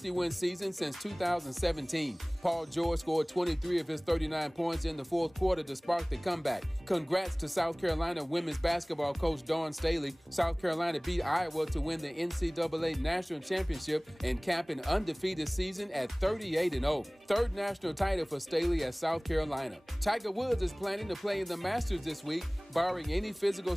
50 win season since 2017. Paul George scored 23 of his 39 points in the fourth quarter to spark the comeback. Congrats to South Carolina women's basketball coach Dawn Staley. South Carolina beat Iowa to win the NCAA National Championship and cap an undefeated season at 38 0. Third national title for Staley at South Carolina. Tiger Woods is planning to play in the Masters this week. Barring any physical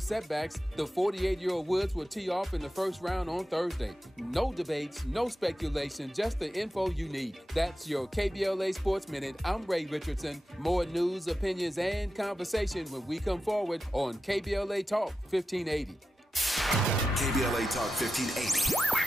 setbacks, the 48 year old Woods will tee off in the first round on Thursday. No debates, no speculation, just the info you need. That's your KBLA Sports Minute. I'm Ray Richardson. More news, opinions, and conversation when we come forward on KBLA Talk 1580. KBLA Talk 1580.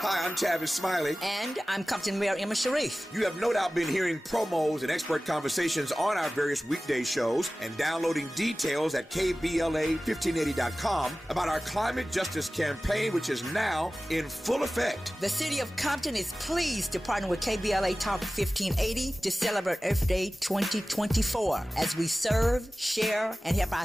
Hi, I'm Tavis Smiley. And I'm Compton Mayor Emma Sharif. You have no doubt been hearing promos and expert conversations on our various weekday shows and downloading details at KBLA1580.com about our climate justice campaign, which is now in full effect. The city of Compton is pleased to partner with KBLA Talk 1580 to celebrate Earth Day 2024 as we serve, share, and help our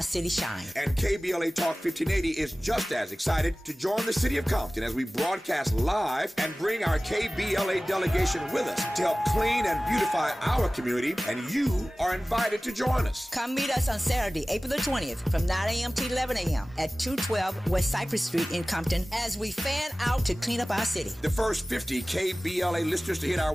city shine. And KBLA Talk 1580 is just as excited to join the city of Compton as we broadcast live live and bring our KBLA delegation with us to help clean and beautify our community, and you are invited to join us. Come meet us on Saturday, April the 20th from 9 a.m. to 11 a.m. at 212 West Cypress Street in Compton as we fan out to clean up our city. The first 50 KBLA listeners to hit our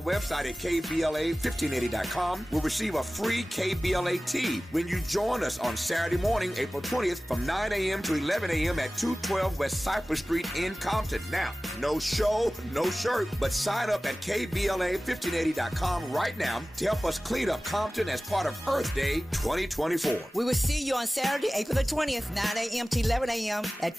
website at KBLA1580.com will receive a free KBLA tee when you join us on Saturday morning, April 20th from 9 a.m. to 11 a.m. at 212 West Cypress Street in Compton. Now, no show no shirt, but sign up at KBLA1580.com right now to help us clean up Compton as part of Earth Day 2024. We will see you on Saturday, April the 20th, 9 a.m. to 11 a.m. at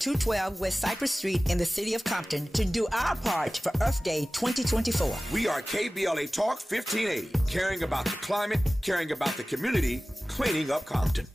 212 West Cypress Street in the city of Compton to do our part for Earth Day 2024. We are KBLA Talk 1580, caring about the climate, caring about the community, cleaning up Compton.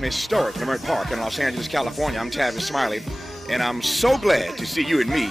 From historic Leimert Park in Los Angeles, California. I'm Tavis Smiley, and I'm so glad to see you and me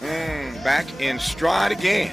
mm, back in stride again.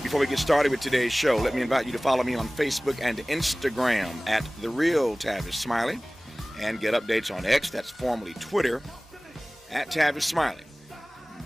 Before we get started with today's show, let me invite you to follow me on Facebook and Instagram at The Real Tavis Smiley and get updates on X, that's formerly Twitter, at Tavis Smiley.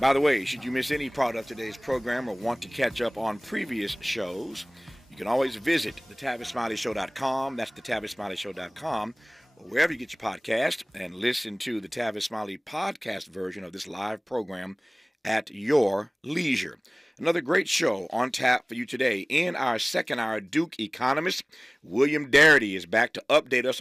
By the way, should you miss any part of today's program or want to catch up on previous shows, you can always visit thetavisSmileyShow.com. That's thetavisSmileyShow.com, or wherever you get your podcast, and listen to the Tavis Smiley podcast version of this live program at your leisure. Another great show on tap for you today. In our second hour, Duke economist William Darity is back to update us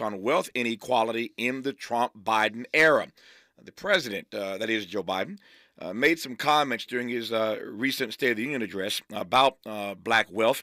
on wealth inequality in the Trump Biden era. The president, uh, that is Joe Biden, uh, made some comments during his uh, recent State of the Union address about uh, black wealth.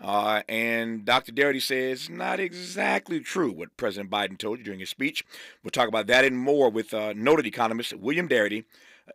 Uh, and Dr. Darity says not exactly true what President Biden told you during his speech. We'll talk about that and more with uh, noted economist William Darity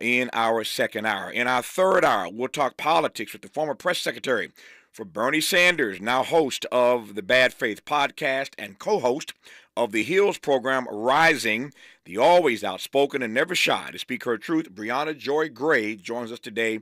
in our second hour. In our third hour, we'll talk politics with the former press secretary for Bernie Sanders, now host of the Bad Faith podcast and co host of the Hills program Rising. The always outspoken and never shy to speak her truth, Briahna Joy Gray joins us today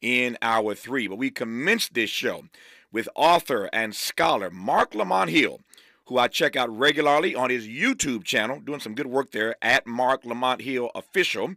in hour three. But we commenced this show with author and scholar Marc Lamont Hill, who I check out regularly on his YouTube channel, doing some good work there at Marc Lamont Hill Official.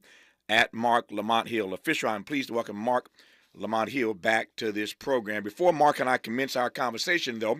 At Marc Lamont Hill Official. I'm pleased to welcome Marc Lamont Hill back to this program. Before Marc and I commence our conversation, though,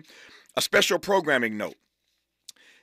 a special programming note.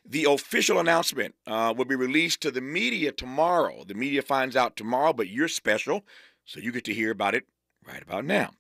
The official announcement uh, will be released to the media tomorrow. The media finds out tomorrow, but you're special, so you get to hear about it right about now.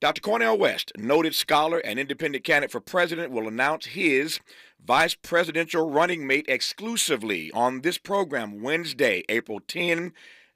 Dr. Cornel West, noted scholar and independent candidate for president, will announce his vice presidential running mate exclusively on this program Wednesday, April 10,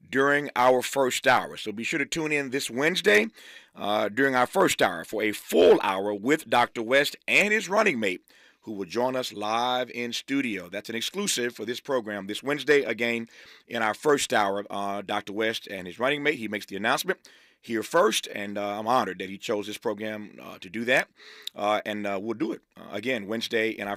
during our first hour. So be sure to tune in this Wednesday uh, during our first hour for a full hour with Dr. West and his running mate who will join us live in studio. That's an exclusive for this program this Wednesday, again, in our first hour. Uh, Dr. West and his running mate, he makes the announcement here first, and uh, I'm honored that he chose this program uh, to do that. Uh, and uh, we'll do it uh, again Wednesday in our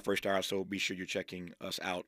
first hour, so be sure you're checking us out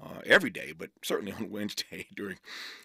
uh, every day, but certainly on Wednesday during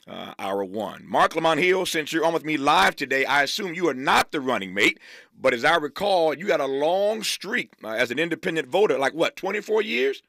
uh, hour one. Marc Lamont Hill, since you're on with me live today, I assume you are not the running mate, but as I recall, you had a long streak uh, as an independent voter, like what, 24 years?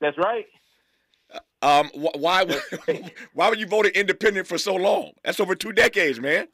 That's right. Um, wh- why would why would you vote independent for so long? That's over two decades, man.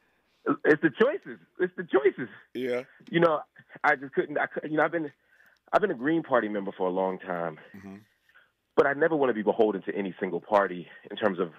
It's the choices. It's the choices. Yeah. You know, I just couldn't. I you know, I've been I've been a Green Party member for a long time, mm-hmm. But I never want to be beholden to any single party. In terms of,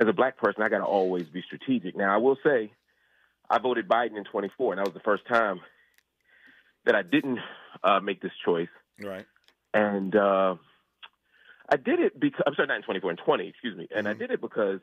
as a black person, I got to always be strategic. Now, I will say, I voted Biden in 24, and that was the first time that I didn't uh, make this choice. Right. And uh, I did it because I'm sorry, not in 24, in 20, excuse me. And I Mhm. did it because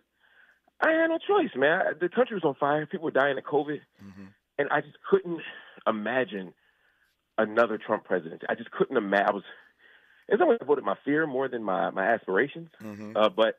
I had no choice, man. I- The country was on fire. People were dying of COVID, Mm-hmm. and I just couldn't imagine another Trump presidency. I just couldn't imagine. I was, in some ways, I voted my fear more than my my aspirations. Mm-hmm. Uh, but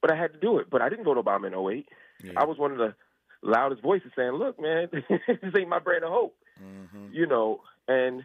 but I had to do it. But I didn't vote Obama in 08. Yeah. I was one of the loudest voices saying, "Look, man, this ain't my brand of hope." mm-hmm. you know, and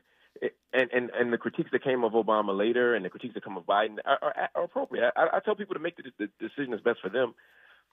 and and and the critiques that came of Obama later, and the critiques that come of Biden are, are, are appropriate. I, I tell people to make the, the decision that's best for them,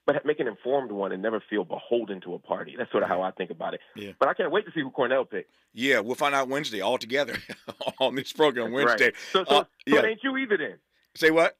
but make an informed one and never feel beholden to a party. That's sort of how I think about it. Yeah. But I can't wait to see who Cornel picks. Yeah, we'll find out Wednesday all together on this program That's Wednesday. Right. So, so, Uh, so yeah. it ain't you either then. Say what?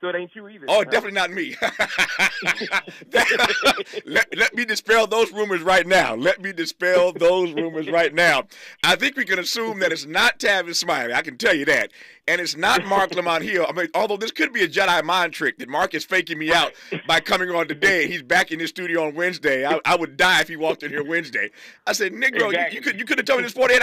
So it ain't you either. Oh, huh? definitely not me. let, let me dispel those rumors right now. Let me dispel those rumors right now. I think we can assume that it's not Tavis Smiley. I can tell you that. And it's not Marc Lamont Hill. I mean, although this could be a Jedi mind trick that Marc is faking me out by coming on today. He's back in his studio on Wednesday. I, I would die if he walked in here Wednesday. I said, Negro, you, Exactly. you could you could have told me this 48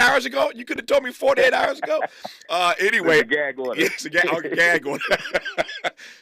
hours ago. You could have told me 48 hours ago. Uh, anyway, a gag order. Yes, a gag, a gag order.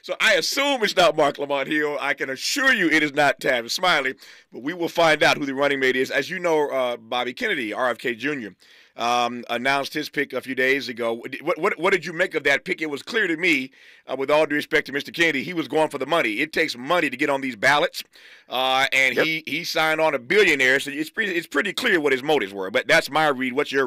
so I assume it's not Marc Lamont Hill. I can assure you it is not Tavis Smiley, but we will find out who the running mate is. As you know, uh, Bobby Kennedy, RFK Jr., um, announced his pick a few days ago. What, what, what did you make of that pick? It was clear to me, uh, with all due respect to Mr. Kennedy, he was going for the money. It takes money to get on these ballots, uh, and Yep. he, he signed on a billionaire, so it's pretty, it's pretty clear what his motives were. But that's my read. What's your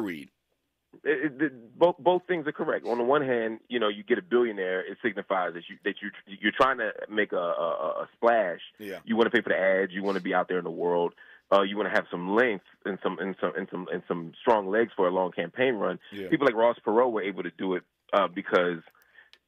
read? it, it, it- both both things are correct. On the one hand, you know, you get a billionaire, it signifies that you that you you're trying to make a, a, a splash. Yeah. You want to pay for the ads. You want to be out there in the world. Uh, you want to have some length and some and some and some and some strong legs for a long campaign run. Yeah. People like Ross Perot were able to do it uh, because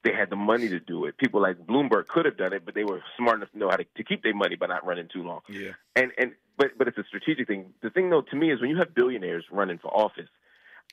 they had the money to do it. People like Bloomberg could have done it, but they were smart enough to know how to, to keep their money by not running too long Yeah. and and but but it's a strategic thing. The thing though to me is when you have billionaires running for office,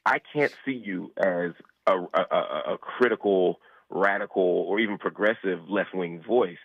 I can't see you as a a, a, a critical, radical, or even progressive left wing voice.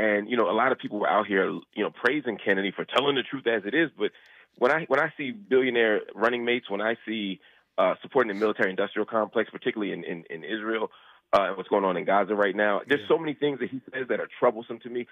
And you know, a lot of people were out here, you know, praising Kennedy for telling the truth as it is. But when I when I see billionaire running mates, when I see uh, supporting the military industrial complex, particularly in in, in Israel, uh, and what's going on in Gaza right now, there's Yeah. so many things that he says that are troublesome to me.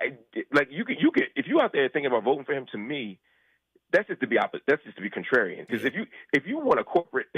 I, like you could you could if you out there thinking about voting for him to me that's just to be opposite that's just to be contrarian because Yeah. if you if you want a corporate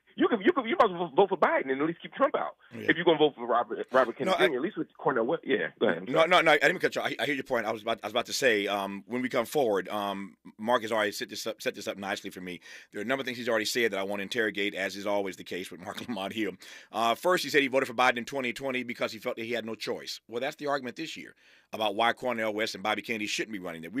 you could you could you might as well vote for Biden and at least keep Trump out Yeah. if you're going to vote for Robert Robert Kennedy No, I- at least with Cornel West yeah go ahead No, no, no. I didn't cut you. I, I hear your point. I was about, I was about to say um, when we come forward, um, Marc has already set this up, set this up nicely for me. There are a number of things he's already said that I want to interrogate, as is always the case with Marc Lamont Hill. Uh, first, he said he voted for Biden in 2020 because he felt that he had no choice. Well, that's the argument this year about why Cornel West and Bobby Kennedy shouldn't be running. That we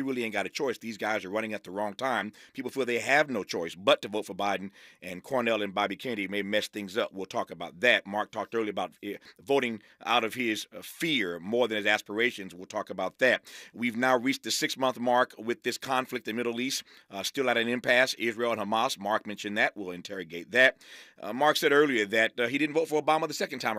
really ain't got a choice. These guys are running at the wrong time. People feel they have no choice but to vote for Biden, and Cornel and Bobby Kennedy may mess things up. We'll talk about that. Marc talked earlier about eh, voting out of his uh, fear more than his aspirations. We'll talk about that. We've now reached the six month mark with this conflict in the Middle East, uh, still at an impasse. Israel and Hamas. Marc mentioned that. We'll interrogate that. Uh, Marc said earlier that uh, he didn't vote for Obama the second time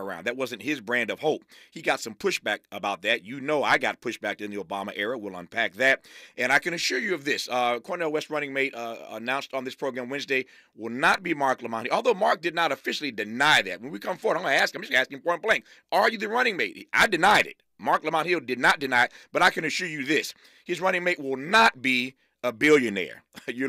around. That wasn't his brand of hope. He got some pushback about that. You know, I got pushback in the Obama era. We'll unpack that. And I can assure you of this uh, Cornel West running mate uh, announced on this program Wednesday will not be Marc Lamont. Although Marc did not officially deny that. When we come forward, I'm going to ask him, I'm just asking point blank, are you the running mate? I denied it. Marc Lamont Hill did not deny it, but I can assure you this his running mate will not be a billionaire. You're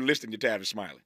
listening to Tavis Smiley.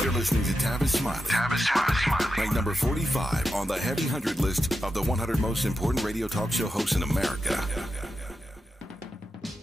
You're listening to Tavis Smiley. Tavis Smiley. Ranked number 45 on the Heavy 100 list of the 100 most important radio talk show hosts in America.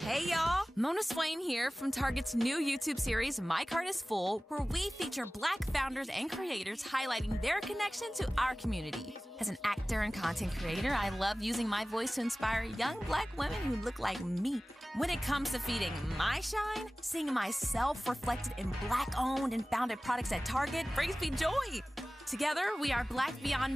Hey y'all, Mona Swain here from Target's new YouTube series, My Cart is Full, where we feature black founders and creators highlighting their connection to our community. As an actor and content creator, I love using my voice to inspire young black women who look like me. When it comes to feeding my shine, seeing myself reflected in black owned and founded products at Target brings me joy. Together, we are Black Beyond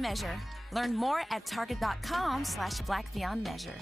Measure. Learn more at target.com slash black beyond measure.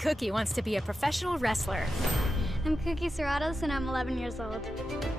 Cookie wants to be a professional wrestler. I'm Cookie Serratos and I'm 11 years old.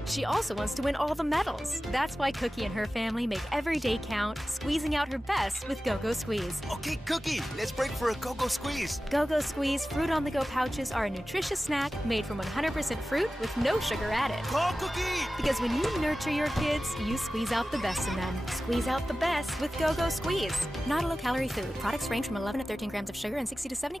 She also wants to win all the medals. That's why Cookie and her family make every day count, squeezing out her best with Go-Go Squeeze. Okay, Cookie, let's break for a Go-Go Squeeze. Go-Go Squeeze fruit on the go pouches are a nutritious snack made from 100% fruit with no sugar added. Call Cookie! Because when you nurture your kids, you squeeze out the best in them. Squeeze out the best with Go-Go Squeeze. Not a low-calorie food. Products range from 11 to 13 grams of sugar and 60 to 70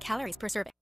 calories per serving.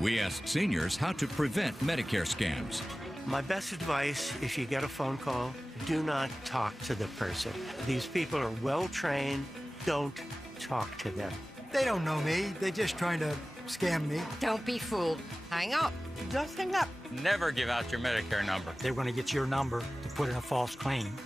We asked seniors how to prevent Medicare scams. My best advice if you get a phone call, do not talk to the person. These people are well trained. Don't talk to them. They don't know me. They're just trying to scam me. Don't be fooled. Hang up. Just hang up. Never give out your Medicare number. They're going to get your number to put in a false claim.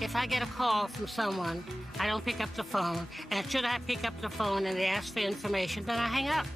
If I get a call from someone, I don't pick up the phone. And should I pick up the phone and they ask for information, then I hang up.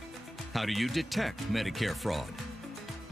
How do you detect Medicare fraud?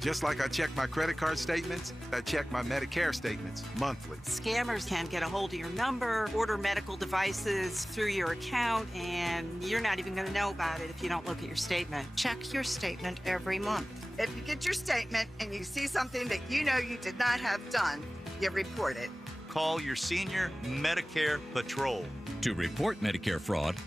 Just like I check my credit card statements, I check my Medicare statements monthly. Scammers can get a hold of your number, order medical devices through your account, and you're not even going to know about it if you don't look at your statement. Check your statement every month. If you get your statement and you see something that you know you did not have done, you report it. Call your senior Medicare Patrol. To report Medicare fraud,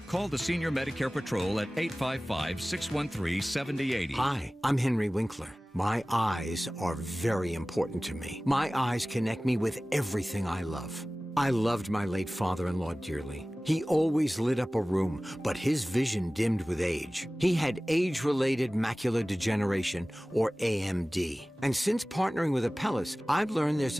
call the Senior Medicare Patrol at 855 613 7080. Hi, I'm Henry Winkler. My eyes are very important to me. My eyes connect me with everything I love. I loved my late father in law dearly. He always lit up a room, but his vision dimmed with age. He had age related macular degeneration, or AMD. And since partnering with Apellis, I've learned there's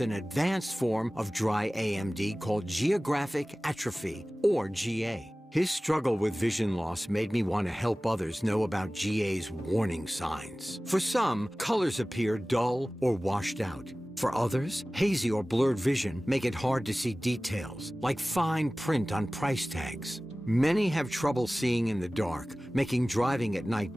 an advanced form of dry AMD called geographic atrophy, or GA. His struggle with vision loss made me want to help others know about GA's warning signs. For some, colors appear dull or washed out. For others, hazy or blurred vision make it hard to see details, like fine print on price tags. Many have trouble seeing in the dark, making driving at night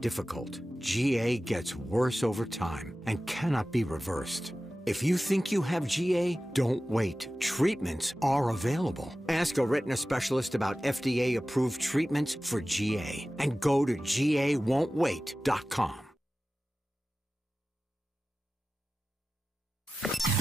difficult. GA gets worse over time and cannot be reversed. If you think you have GA, don't wait. Treatments are available. Ask a retina specialist about FDA approved treatments for GA and go to GAWon'tWait.com.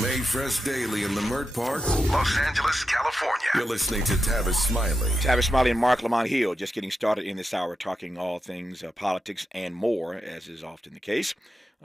Made fresh daily in Leimert Park, Los Angeles, California. You're listening to Tavis Smiley. Tavis Smiley and Marc Lamont Hill just getting started in this hour, talking all things uh, politics and more, as is often the case.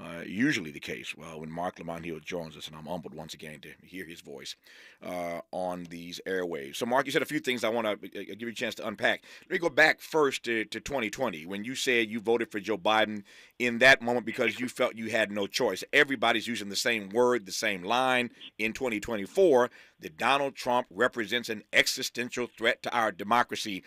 Uh, usually the case. Well, when Marc Lamont Hill joins us, and I'm humbled once again to hear his voice uh, on these airwaves. So, Marc, you said a few things I want to uh, give you a chance to unpack. Let me go back first to, to 2020 when you said you voted for Joe Biden in that moment because you felt you had no choice. Everybody's using the same word, the same line in 2024 that Donald Trump represents an existential threat to our democracy.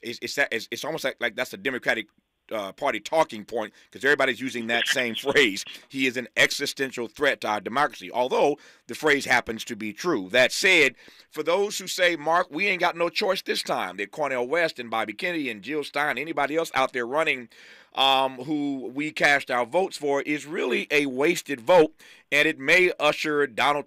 It's, it's, that, it's, it's almost like, like that's a Democratic uh, Party talking point because everybody's using that same phrase. He is an existential threat to our democracy, although the phrase happens to be true. That said, for those who say, Marc, we ain't got no choice this time, that Cornel West and Bobby Kennedy and Jill Stein, anybody else out there running um, who we cast our votes for is really a wasted vote, and it may usher Donald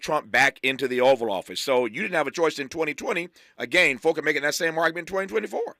Trump back into the Oval Office. So you didn't have a choice in 2020. Again, folk are making that same argument in 2024.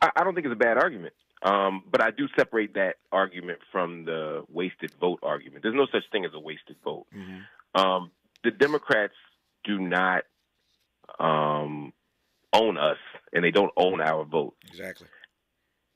I, I don't think it's a bad argument. Um, but I do separate that argument from the wasted vote argument. There's no such thing as a wasted vote. Um, the Democrats do not um, own us, and they don't own our vote. Exactly.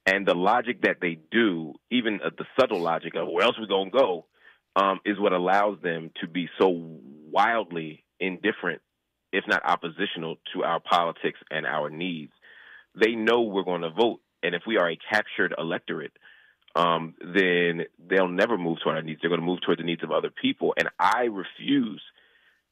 And the logic that they do, even uh, the subtle logic of where else we gonna go, um, is what allows them to be so wildly indifferent, if not oppositional, to our politics and our needs. They know we're going to vote, and if we are a captured electorate, um, then they'll never move toward our needs. They're going to move toward the needs of other people, and I refuse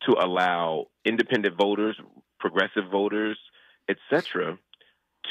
to allow independent voters, progressive voters, etc.,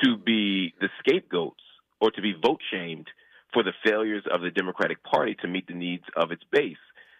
to be the scapegoats or to be vote shamed for the failures of the Democratic Party to meet the needs of its base.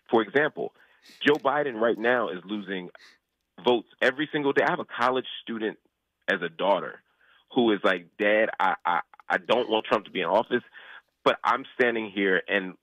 For example, Joe Biden right now is losing votes every single day. I have a college student as a daughter who is like, Dad, I, I, I don't want Trump to be in office, but I'm standing here and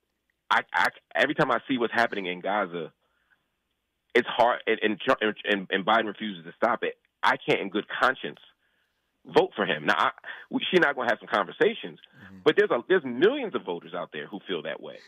I, I every time I see what's happening in Gaza, it's hard and, and, and, and Biden refuses to stop it. I can't in good conscience vote for him. Now, I, we, she's not going to have some conversations, mm-hmm. but there's a, there's millions of voters out there who feel that way,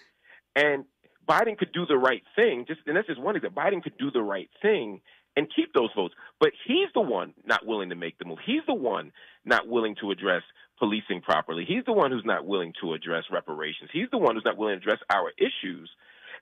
and Biden could do the right thing. Just and that's just one example. Biden could do the right thing and keep those votes, but he's the one not willing to make the move. He's the one not willing to address policing properly. He's the one who's not willing to address reparations. He's the one who's not willing to address our issues.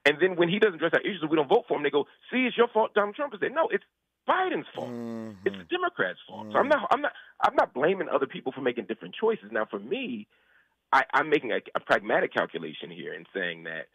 And then when he doesn't address our issues we don't vote for him, they go, "See, it's your fault." Donald Trump is there. No, it's Biden's fault. Mm-hmm. It's the Democrats' fault. So I'm mm-hmm. not, I'm not, I'm not blaming other people for making different choices. Now, for me, I, I'm making a, a pragmatic calculation here and saying that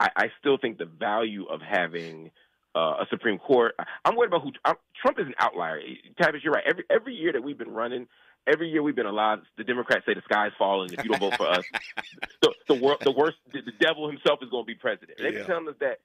I, I still think the value of having uh, a Supreme Court. I'm worried about who I'm, Trump is an outlier. Tavis, you're right. Every every year that we've been running, every year we've been allowed. The Democrats say the sky's falling if you don't vote for us. the, the world, the worst, the, the devil himself is going to be president. They've Yeah. been telling us that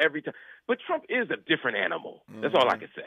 every time. But Trump is a different animal. That's all I can say.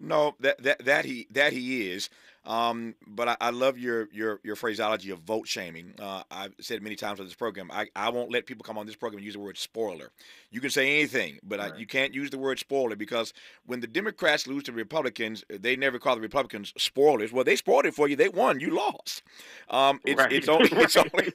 No, that that that he that he is. Um, but I, I love your your your phraseology of vote shaming. Uh, I've said many times on this program. I, I won't let people come on this program and use the word spoiler. You can say anything, but I, you can't use the word spoiler because when the Democrats lose to Republicans, they never call the Republicans spoilers. Well, they spoiled it for you. They won. You lost. Um, it's, Right. it's only it's only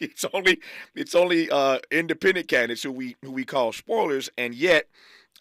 it's only it's only uh, independent candidates who we who we call spoilers, and yet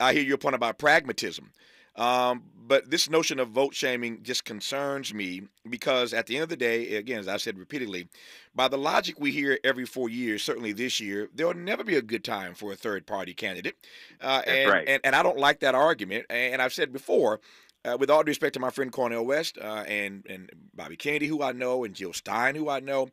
I hear your point about pragmatism. Um, but this notion of vote shaming just concerns me because at the end of the day, again, as I've said repeatedly, by the logic we hear every four years, certainly this year, there will never be a good time for a third party candidate. Uh, and, right. and, and I don't like that argument. And I've said before, uh, with all due respect to my friend Cornel West uh, and, and Bobby Kennedy, who I know, and Jill Stein, who I know,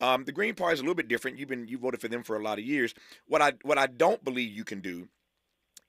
um, the Green Party is a little bit different. You've been you voted for them for a lot of years. What I what I don't believe you can do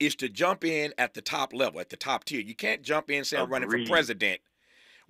is to jump in at the top level, at the top tier. You can't jump in saying I'm running for president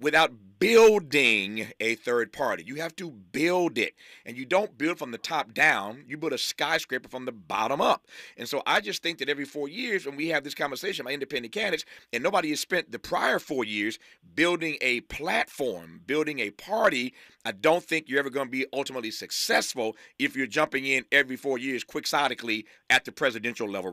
without building a third party. You have to build it. And you don't build from the top down, you build a skyscraper from the bottom up. And so I just think that every four years, when we have this conversation about independent candidates, and nobody has spent the prior four years building a platform, building a party, I don't think you're ever going to be ultimately successful if you're jumping in every four years quixotically at the presidential level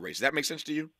race. Does that make sense to you?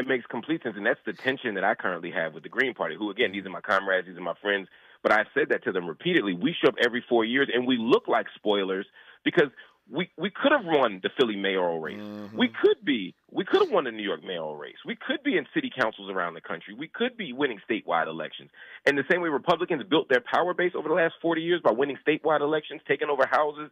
It makes complete sense, and that's the tension that I currently have with the Green Party. Who, again, these are my comrades, these are my friends. But I've said that to them repeatedly. We show up every four years, and we look like spoilers because we we could have won the Philly mayoral race. Mm-hmm. We could be. We could have won the New York mayoral race. We could be in city councils around the country. We could be winning statewide elections. And the same way Republicans built their power base over the last 40 years by winning statewide elections, taking over houses,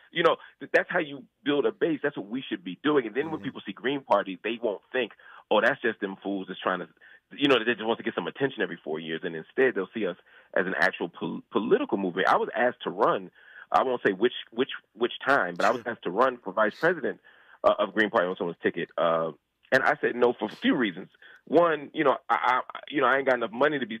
you know, that's how you build a base. That's what we should be doing. And then when mm-hmm. people see Green Party, they won't think, oh, that's just them fools that's trying to, you know, they just want to get some attention every four years. And instead, they'll see us as an actual pol- political movement. I was asked to run. I won't say which which which time, but I was asked to run for vice president uh, of Green Party on someone's ticket uh, And I said no for a few reasons. One, you know, I, I you know, I ain't got enough money to be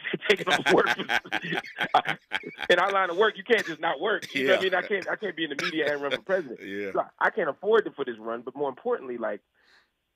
taking off work. in our line of work, you can't just not work. You know what I mean? I can't I can't be in the media and run for president. Yeah. So I can't afford to for this run. But more importantly, like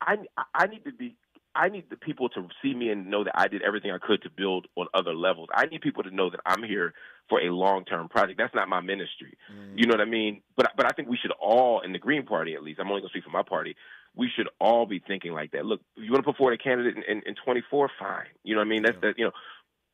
I I need to be I need the people to see me and know that I did everything I could to build on other levels. I need people to know that I'm here for a long term project. That's not my ministry. You know what I mean? But but I think we should all, in the Green Party at least, I'm only going to speak for my party. We should all be thinking like that. Look, you want to put forward a candidate in, in, in 24, fine. You know what I mean? That's that. You know,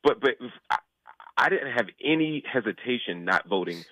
but but I, I didn't have any hesitation not voting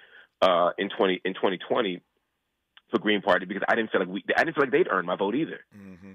uh, in 20 in 2020 for Green Party because I didn't feel like we I didn't feel like they'd earned my vote either. Mm-hmm.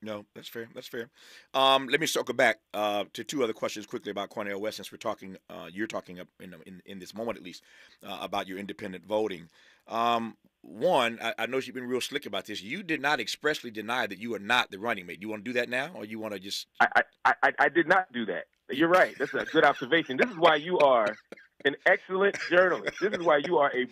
No, that's fair. That's fair. Um, let me circle back uh, to two other questions quickly about Cornel West, since we're talking, uh, you're talking up in, in, in this moment at least uh, about your independent voting. Um, one, I, I know you've been real slick about this. You did not expressly deny that you are not the running mate. You want to do that now, or you want to just? I, I, I, I did not do that. You're right. That's a good observation. This is why you are an excellent journalist. This is why you are a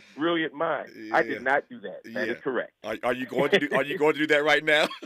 brilliant mind. I did not do that. That is Yeah. correct. Are, are you going to do? Are you going to do that right now?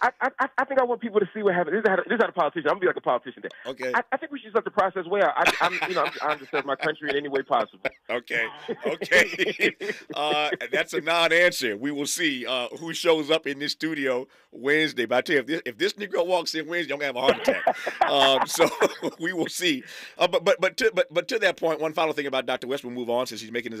I, I, I, think I want people to see what happens. This is how, this is how a politician. I'm gonna be like a politician. There. Okay. I, I think we should start the process well. I, I'm, you know, I'm, I'm to serve my country in any way possible. Okay. Okay. uh, that's a non-answer. We will see uh, who shows up in this studio Wednesday. But I tell you, if this, if this Negro walks in Wednesday, I'm gonna have a heart attack. um, so we will see. Uh, but but but to, but but to that point, one final thing about Dr. West. We'll move on since he's making his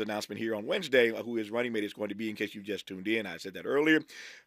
announcement here on Wednesday. Uh, who his running mate is going to be? In case you just tuned in, I said that earlier.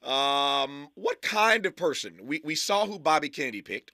Um, what kind of person? We we saw who Bobby Kennedy picked.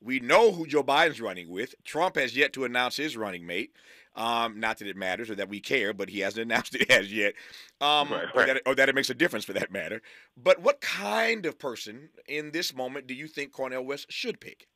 We know who Joe Biden's running with. Trump has yet to announce his running mate. Um, not that it matters or that we care, but he hasn't announced it as yet. Um, Right, Or, that it, or that it makes a difference for that matter. But what kind of person in this moment do you think Cornel West should pick?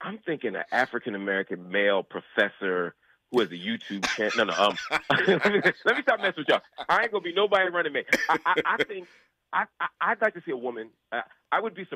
I'm thinking an African American male professor who has a YouTube channel. No, no. Um, let me stop messing with y'all. I ain't gonna be nobody running mate. I, I, I think I, I I'd like to see a woman. Uh, I would be.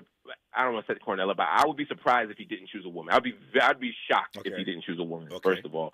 I don't want to say Cornella, but I would be surprised if he didn't choose a woman. I'd be. I'd be shocked if he didn't choose a woman. First of all,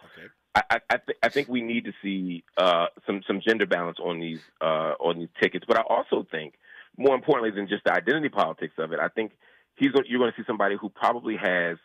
I I, I, th- I think we need to see uh, some some gender balance on these uh, on these tickets. But I also think, more importantly than just the identity politics of it, I think he's going, you're going to see somebody who probably has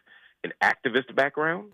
an activist background,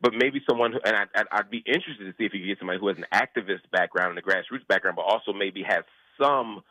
but maybe someone who, and I, I'd, I'd be interested to see if you could get somebody who has an activist background and a grassroots background, but also maybe has some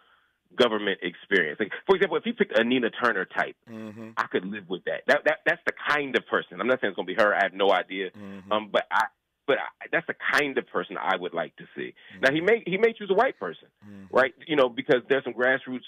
government experience. Like, for example, if you picked a Nina Turner type, Mm-hmm. I could live with that. That that that's the kind of person. I'm not saying it's going to be her. I have no idea. Um, but I. But I, that's the kind of person I would like to see. Now he may he may choose a white person, right? You know, because there's some grassroots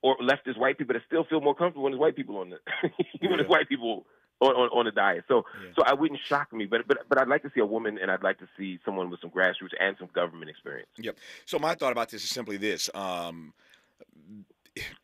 or leftist white people that still feel more comfortable when there's white people on the when there's white people on, on, on the diet. So so I wouldn't shock me, but but but I'd like to see a woman and I'd like to see someone with some grassroots and some government experience. Yep. So my thought about this is simply this: um,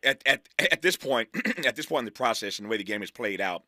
at at at this point, at this point in the process and the way the game is played out,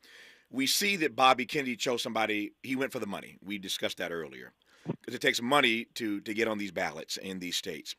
we see that Bobby Kennedy chose somebody. He went for the money. We discussed that earlier because it takes money to to get on these ballots in these states.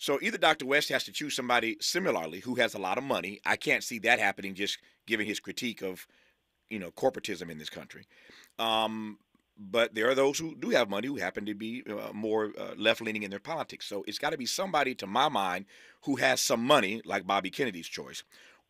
So either Dr. West has to choose somebody similarly who has a lot of money. I can't see that happening just given his critique of, you know, corporatism in this country. Um, but there are those who do have money who happen to be uh, more uh, left leaning in their politics. So it's got to be somebody, to my mind, who has some money, like Bobby Kennedy's choice,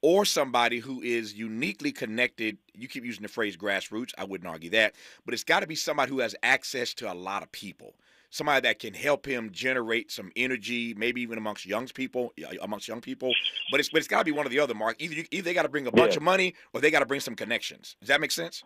or somebody who is uniquely connected. You keep using the phrase grassroots. I wouldn't argue that. But it's got to be somebody who has access to a lot of people. Somebody that can help him generate some energy, maybe even amongst young people, amongst young people. But it's but it's got to be one or the other. Marc, either you, either they got to bring a bunch Yeah. of money, or they got to bring some connections. Does that make sense?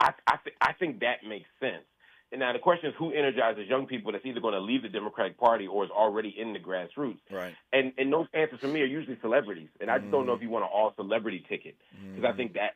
I I, th- I think that makes sense. And now the question is who energizes young people that's either going to leave the Democratic Party or is already in the grassroots. Right. And and those answers for me are usually celebrities, and I just don't know if you want an all celebrity ticket because I think that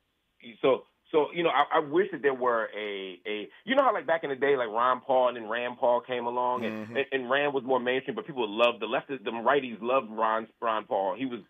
so so you know I, I wish that there were a a you know how like back in the day like Ron Paul and then Rand Paul came along and, Mm-hmm. and and Rand was more mainstream, but people loved the leftists, the righties loved Ron Ron Paul. He was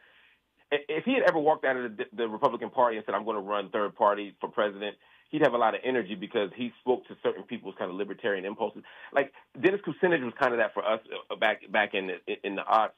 if he had ever walked out of the, the Republican Party and said, "I'm going to run third party for president," he'd have a lot of energy because he spoke to certain people's kind of libertarian impulses. Like Dennis Kucinich was kind of that for us uh, back back in the, in the aughts.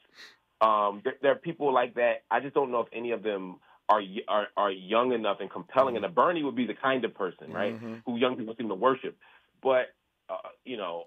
Um, there, there are people like that. I just don't know if any of them are are, are young enough and compelling enough. Bernie would be the kind of person, right, Mhm. who young people seem to worship. But uh, you know,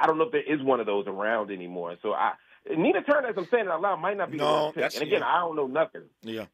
I- don't know if there is one of those around anymore. So I Nina Turner, as I'm saying it out loud, might not be No, the pick. And again, yeah. I don't know nothing. Yeah.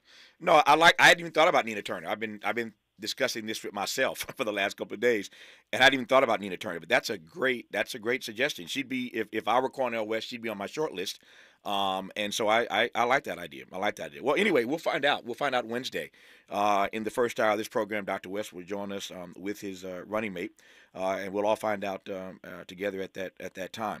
No, I like. I hadn't even thought about Nina Turner. I've been I've been discussing this with myself for the last couple of days, and I hadn't even thought about Nina Turner. But that's a great that's a great suggestion. She'd be if, if I were Cornel West, she'd be on my short list. Um, and so I, I I like that idea. I like that idea. Well, anyway, we'll find out. We'll find out Wednesday. Uh, in the first hour of this program, Dr. West will join us um, with his uh, running mate, uh, and we'll all find out um, uh, together at that at that time.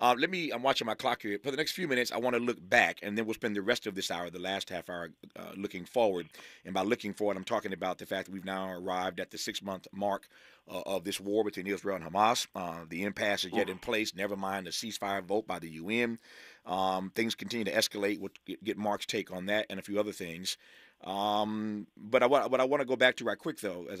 Uh, let me. I'm watching my clock here. For the next few minutes, I want to look back, and then we'll spend the rest of this hour, the last half hour, uh, looking forward. And by looking forward, I'm talking about the fact that we've now arrived at the six month mark uh, of this war between Israel and Hamas. Uh, the impasse is yet in place. Never mind the ceasefire vote by the UN. Um, things continue to escalate. We'll get, Marc's take on that and a few other things. Um, but I, what I want to go back to right quick, though, as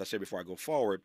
I said before I go forward,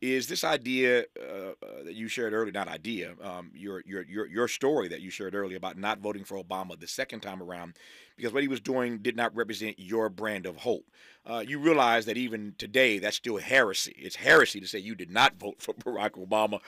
is this idea uh, uh, that you shared earlier, not idea, um, your, your, your, your story that you shared earlier about not voting for Obama the second time around because what he was doing did not represent your brand of hope. Uh, you realize that even today, that's still heresy. It's heresy to say you did not vote for Barack Obama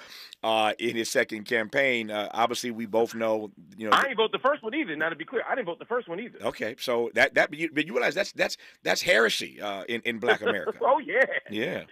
uh, in his second campaign. Uh, obviously, we both know, you know. I didn't vote the first one either. Now to be clear, I didn't vote the first one either. Okay, so that that but you, but you realize that's that's that's heresy uh, in in Black America. oh yeah. yeah,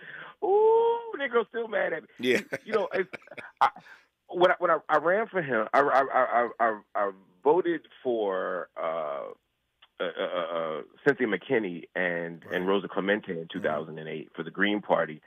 Ooh, Negro's still mad at me. yeah. You know, it's, I, when I, when I, I ran for him, I I I, I, I voted for uh, uh, uh, uh, Cynthia McKinney and and Rosa Clemente in 2008 for the Green Party.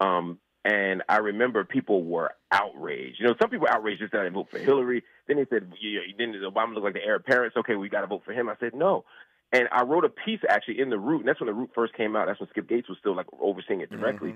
Um, and I remember people were outraged. You know, some people were outraged just that I didn't vote for Hillary. Then they said, yeah, then Obama looked like the heir apparent. Okay, we got to vote for him. I said no. And I wrote a piece actually in the Root, and that's when the Root first came out. That's when Skip Gates was still like overseeing it directly.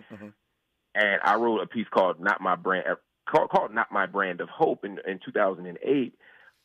And I wrote a piece called "Not My Brand," uh, called, called "Not My Brand of Hope" in in 2008.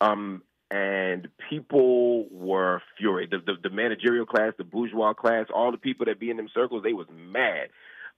Um, and people were furious. The, the, the managerial class, the bourgeois class, all the people that be in them circles, they was mad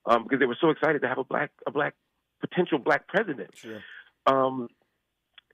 um, because they were so excited to have a black a black potential black president. Sure. Um,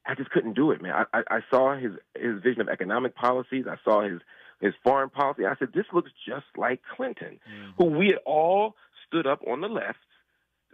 I just couldn't do it, man. I, I, I saw his his vision of economic policies. I saw his his foreign policy. I said, this looks just like Clinton, mm-hmm. who we had all stood up on the left,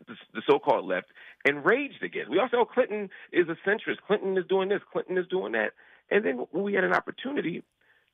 the, the so-called left, and raged against. We all said, oh, Clinton is a centrist. Clinton is doing this. Clinton is doing that. And then when we had an opportunity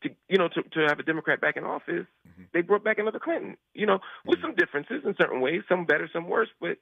to, you know, to, to have a Democrat back in office, mm-hmm. they brought back another Clinton. You know, with mm-hmm. some differences in certain ways, some better, some worse, but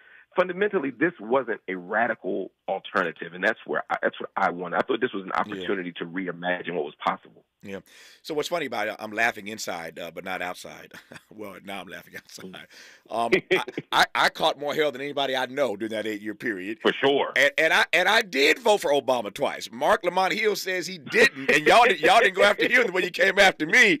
fundamentally, this wasn't a radical alternative, and that's where I, that's what I wanted. I thought this was an opportunity to reimagine what was possible. Yeah. So what's funny about it, I'm laughing inside, uh, but not outside. well, now I'm laughing outside. Um, I, I, I caught more hell than anybody I know during that eight year period. For sure. And, and I and I did vote for Obama twice. Marc Lamont Hill says he didn't, and y'all did, y'all didn't go after him the way you came after me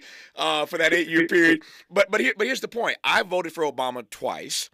uh, for that eight year period. But but here, but here's the point: I voted for Obama twice.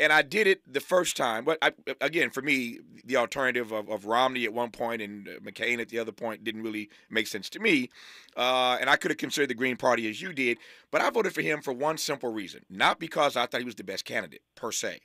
And I did it the first time, but I, again, for me, the alternative of, of Romney at one point and uh, McCain at the other point didn't really make sense to me. Uh, and I could have considered the Green Party as you did, but I voted for him for one simple reason: not because I thought he was the best candidate per se,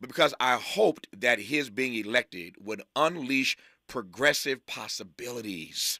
but because I hoped that his being elected would unleash progressive possibilities.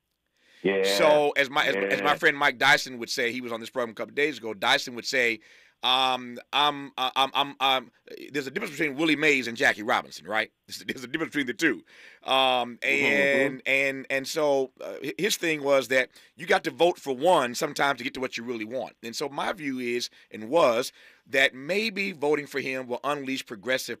Yeah. So as my as, as my friend Mike Dyson would say, he was on this program a couple days ago. Dyson would say, um, I'm, I'm, I'm, I'm, there's a difference between Willie Mays and Jackie Robinson, right? There's, a difference between the two. Um, and, and, and so uh, his thing was that you got to vote for one sometimes to get to what you really want. And so my view is, and was, that maybe voting for him will unleash progressive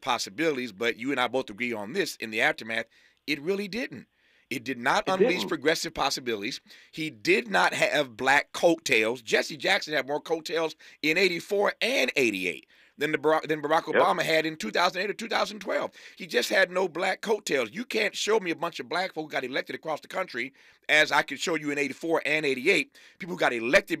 possibilities, but you and I both agree on this in the aftermath, it really didn't. It did not It unleash didn't. progressive possibilities. He did not have black coattails. Jesse Jackson had more coattails in 84 and 88 than, the Barack, than Barack Yep. Obama had in 2008 or 2012. He just had no black coattails. You can't show me a bunch of black folk who got elected across the country, as I could show you in 84 and 88, people who got elected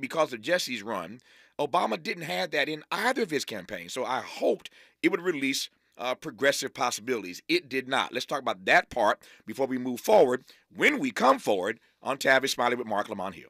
because of Jesse's run. Obama didn't have that in either of his campaigns. So I hoped it would release uh, progressive possibilities. It did not. Let's talk about that part before we move forward. When we come forward on Tavis Smiley with Marc Lamont Hill.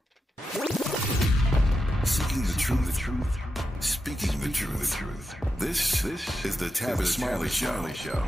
Seeking the truth, the truth, speaking the truth, the truth. This, this is the Tavis Smiley Show.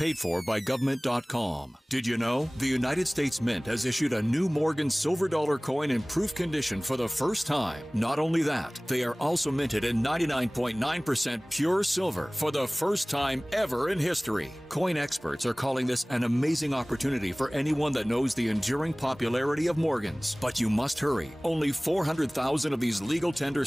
Paid for by GovMint.com. Did you know? The United States Mint has issued a new Morgan silver dollar coin in proof condition for the first time. Not only that, they are also minted in 99.9% pure silver for the first time ever in history. Coin experts are calling this an amazing opportunity for anyone that knows the enduring popularity of Morgans. But you must hurry. Only 400,000 of these legal tender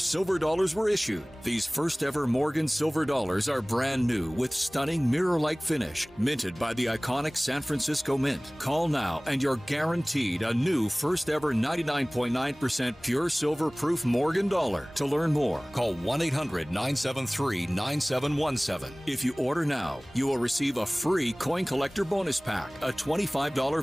silver dollars were issued. These first ever Morgan silver dollars are brand new with stunning mirror like finish, minted by the iconic San Francisco Mint. Call now and you're guaranteed a new first ever 99.9% pure silver proof Morgan dollar. To learn more, call 1 800 973 9717. If you order now, you will receive a free coin collector bonus pack, a $25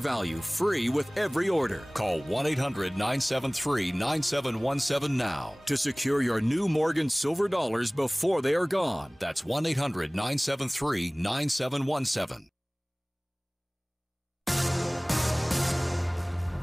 value, free with every order. Call 1 800 973 9717 now to secure your new Morgan silver dollars before they are gone. That's 1 800 973 9717.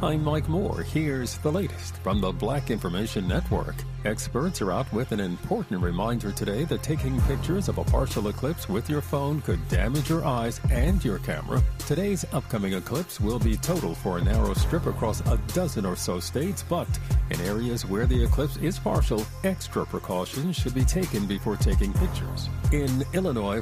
I'm Mike Moore. Here's the latest from the Black Information Network. Experts are out with an important reminder today that taking pictures of a partial eclipse with your phone could damage your eyes and your camera. Today's upcoming eclipse will be total for a narrow strip across a dozen or so states, but in areas where the eclipse is partial, extra precautions should be taken before taking pictures. In Illinois,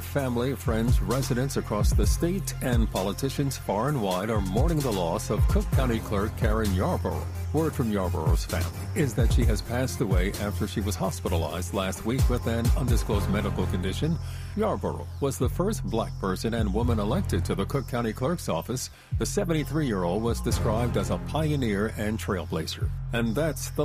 family, friends, residents across the state, and politicians far and wide are mourning the loss of Cook County Clerk Karen Yarborough. Word from Yarborough's family is that she has passed away after she was hospitalized last week with an undisclosed medical condition. Yarborough was the first black person and woman elected to the Cook County Clerk's office. The 73 year old was described as a pioneer and trailblazer. And that's the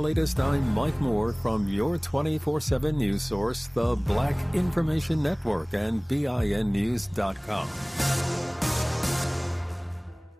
latest. I'm Mike Moore from your 24 7 news source, the Black Information Network, and BINNews.com.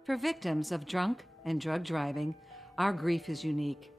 For victims of drunk and drug driving, our grief is unique,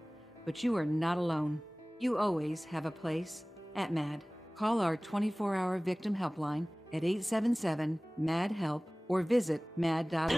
but you are not alone. You always have a place at MADD. Call our 24 hour victim helpline at 877 MADD HELP or visit madd.org.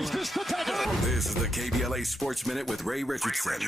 This is the KBLA Sports Minute with Ray Richardson.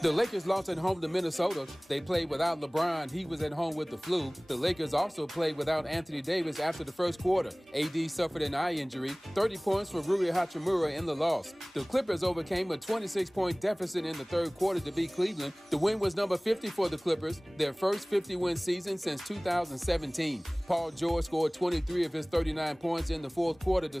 The Lakers lost at home to Minnesota. They played without LeBron. He was at home with the flu. The Lakers also played without Anthony Davis after the first quarter. AD suffered an eye injury. 30 points for Rui Hachimura in the loss. The Clippers overcame a 26 point deficit in the third quarter to beat Cleveland. The win was number 50 for the Clippers, their first 50 win season since 2017. Paul George scored 23 of his 39 points in the fourth quarter to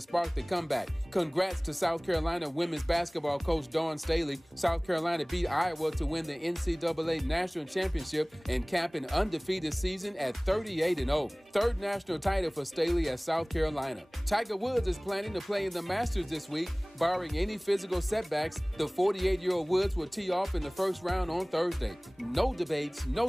spark the comeback. Congrats to South Carolina women's basketball coach Dawn Staley. South Carolina beat Iowa to win the NCAA National Championship and cap an undefeated season at 38 0. Third national title for Staley at South Carolina. Tiger Woods is planning to play in the Masters this week. Barring any physical setbacks, the 48 year old Woods will tee off in the first round on Thursday. No debates, no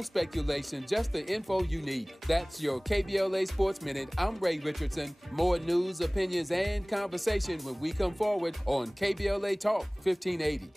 speculation, just the info you need. That's your KBLA Sports Minute. I'm Ray Richardson. More news, opinions, and conversation when we come forward on KBLA Talk 1580.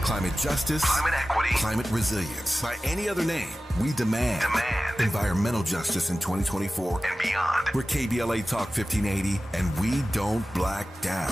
Climate justice, climate equity, climate resilience. By any other name, we demand, demand environmental justice in 2024 and beyond. We're KBLA Talk 1580, and we don't black down.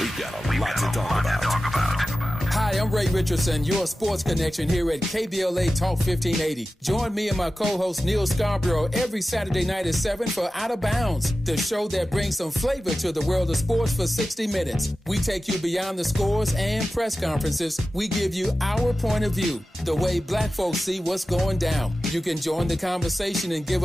We've got a lot, to, talk about. Hi, I'm Ray Richardson, your sports connection here at KBLA Talk 1580. Join me and my co-host Neil Scarborough every Saturday night at 7 for Out of Bounds, the show that brings some flavor to the world of sports for 60 minutes. We take you beyond the scores and press conferences. We give you our point of view, the way black folks see what's going down. You can join the conversation and give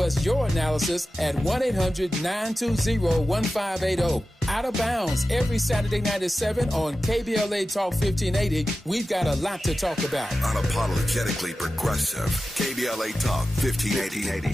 us your analysis at 1-800-920-1580. Out of Bounds every Saturday night at 7 on KBLA Talk 1580. We've got a lot to talk about. Unapologetically progressive. KBLA Talk 1580.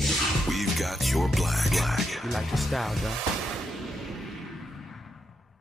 We've got your black. black. You like your style, though.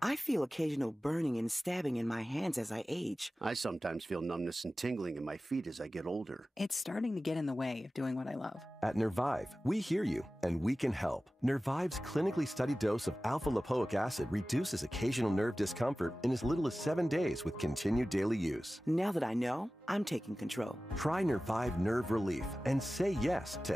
I feel occasional burning and stabbing in my hands as I age. I sometimes feel numbness and tingling in my feet as I get older. It's starting to get in the way of doing what I love. At Nervive, we hear you and we can help. Nervive's clinically studied dose of alpha lipoic acid reduces occasional nerve discomfort in as little as seven days with continued daily use. Now that I know, I'm taking control. Try Nervive Nerve Relief and say yes to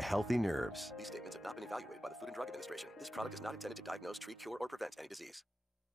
healthy nerves. These statements have not been evaluated by the Food and Drug Administration. This product is not intended to diagnose, treat, cure, or prevent any disease.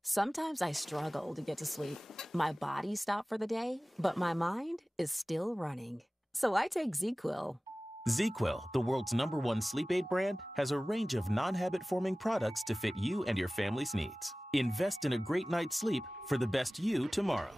Sometimes I struggle to get to sleep. My body stopped for the day, but my mind is still running. So I take ZzzQuil. ZzzQuil, the world's number one sleep aid brand, has a range of non habit forming products to fit you and your family's needs. Invest in a great night's sleep for the best you tomorrow.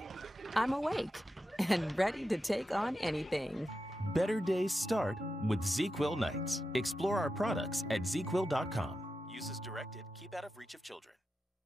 I'm awake and ready to take on anything. Better days start with ZzzQuil Nights. Explore our products at ZzzQuil.com. Use as directed. Keep out of reach of children.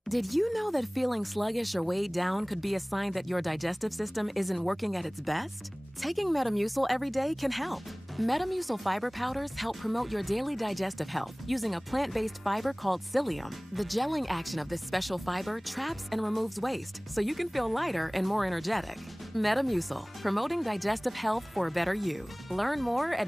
Did you know that feeling sluggish or weighed down could be a sign that your digestive system isn't working at its best? Taking Metamucil every day can help. Metamucil fiber powders help promote your daily digestive health using a plant based fiber called psyllium. The gelling action of this special fiber traps and removes waste so you can feel lighter and more energetic. Metamucil, promoting digestive health for a better you. Learn more at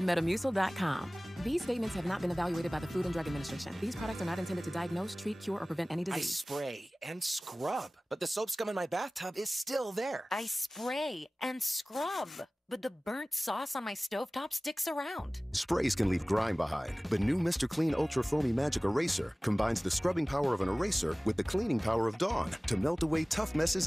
metamucil.com. These statements have not been evaluated by the Food and Drug Administration. These products are not intended to diagnose, treat, cure, or prevent any disease. I spray and scrub, but the soap scum in my bathtub is still there. I spray and scrub, but the burnt sauce on my stovetop sticks around. Sprays can leave grime behind, but new Mr. Clean Ultra Foamy Magic Eraser combines the scrubbing power of an eraser with the cleaning power of Dawn to melt away tough messes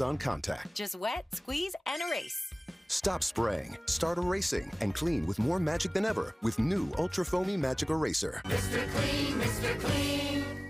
on contact. Just wet, squeeze, and erase. Stop spraying, start erasing, and clean with more magic than ever with new Ultra Foamy Magic Eraser. Mr. Clean, Mr. Clean.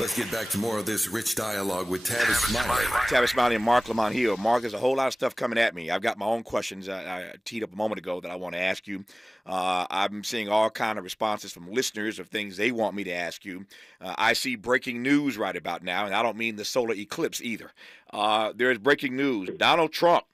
Let's get back to more of this rich dialogue with Tavis Smiley. Tavis Smiley and Marc Lamont Hill. Marc, there's a whole lot of stuff coming at me. I've got my own questions I, I teed up a moment ago that I want to ask you. Uh, I'm seeing all kind of responses from listeners of things they want me to ask you. Uh, I see breaking news right about now, and I don't mean the solar eclipse either. Uh, there is breaking news. Donald Trump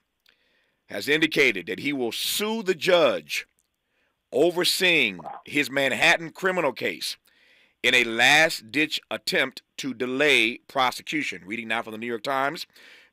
has indicated that he will sue the judge overseeing his Manhattan criminal case in a last ditch attempt to delay prosecution. Reading now from the New York Times,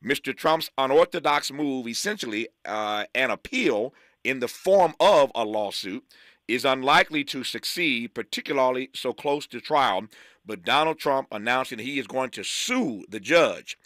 Mr. Trump's unorthodox move, essentially uh, an appeal in the form of a lawsuit, is unlikely to succeed, particularly so close to trial. But Donald Trump announcing he is going to sue the judge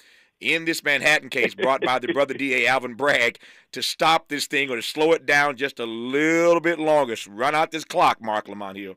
in this Manhattan case brought by the brother DA Alvin Bragg to stop this thing or to slow it down just a little bit longer. Run out this clock, Marc Lamont Hill.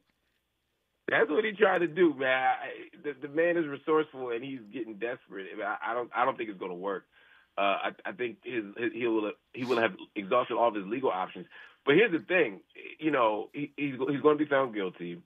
That's what he tried to do, man. I, the, the man is resourceful and he's getting desperate. I, I, don't. I don't think it's going to work. Uh, I, I think his, his, he will he will have exhausted all of his legal options. But here's the thing, you know, he, he's he's going to be found guilty.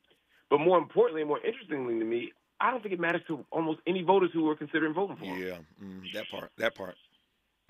But more importantly, more interestingly to me, I don't think it matters to almost any voters who are considering voting for him. Yeah, mm, that part. That part.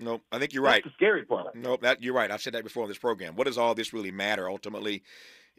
Nope, I think you're right. That's the scary part. Nope, that you're right. I've said that before on this program. What does all this really matter ultimately?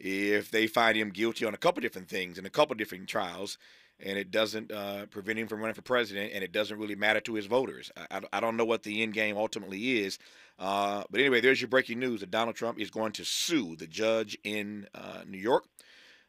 If they find him guilty on a couple different things in a couple different trials, and it doesn't uh, prevent him from running for president, and it doesn't really matter to his voters. I, I, don't know what the end game ultimately is. Uh, but anyway, there's your breaking news that Donald Trump is going to sue the judge in uh, New York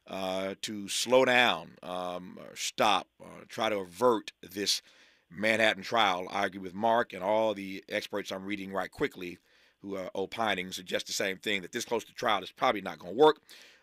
uh, to slow down, um, or stop, or try to avert this Manhattan trial. I agree with Marc and all the experts I'm reading right quickly who are opining suggest the same thing that this close to trial is probably not going to work.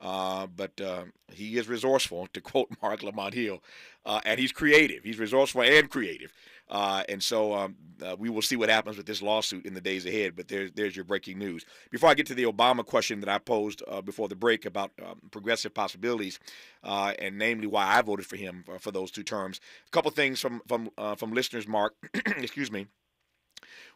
Uh, but uh, he is resourceful, to quote Marc Lamont Hill, uh, and he's creative. He's resourceful and creative. Uh, and so um, uh, we will see what happens with this lawsuit in the days ahead. But there's there's your breaking news. Before I get to the Obama question that I posed uh, before the break about um, progressive possibilities, and namely why I voted for him for, for those two terms, a couple things from from from listeners. Marc, excuse me.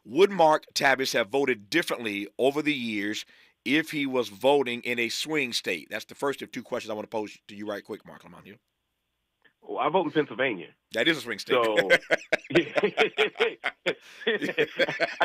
Would Mark Tavis have voted differently over the years if he was voting in a swing state? That's the first of two questions I want to pose to you right quick, Marc Lamont Hill. Well, I vote in Pennsylvania. That is a swing state. So, I,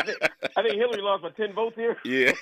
think, I think Hillary lost by ten votes here. Yeah,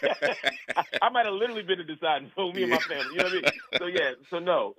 I, I might have literally been the deciding vote. Me and my family. You know what I mean? So yeah. So no.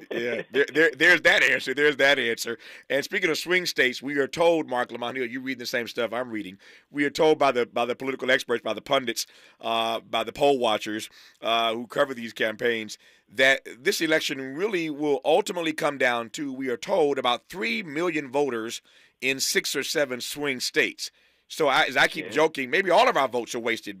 yeah, there, there, there's that answer. There's that answer. And speaking of swing states, we are told, Marc Lamont Hill, you read the same stuff I'm reading. We are told by the by the political experts, by the pundits, uh, by the poll watchers uh, who cover these campaigns, that this election really will ultimately come down to, we are told, about 3 million voters in six or seven swing states. So I, as I keep Yeah. joking, maybe all of our votes are wasted,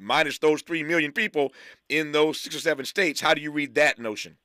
minus those 3 million people in those six or seven states. How do you read that notion?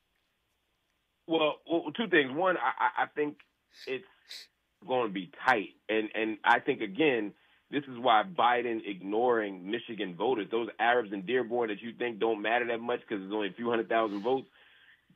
Well, well, two things. One, I, I I think it's going to be tight, and and I think again, this is why Biden ignoring Michigan voters, those Arabs in Dearborn that you think don't matter that much because there's only a few hundred thousand votes,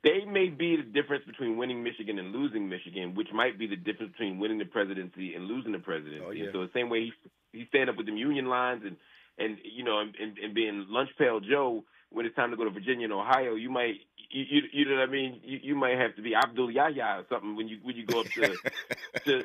they may be the difference between winning Michigan and losing Michigan, which might be the difference between winning the presidency and losing the presidency. Oh, yeah. And so the same way he he stand up with them union lines and and you know and, and, and being lunch pail Joe when it's time to go to Virginia and Ohio, you might you, you, you know what I mean. You, you might have to be Abdul Yahya or something when you when you go up to to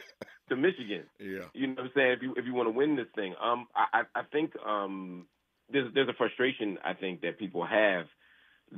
to Michigan. Yeah. You know what I'm saying? If you if you want to win this thing, um, I I I think um there's there's a frustration I think that people have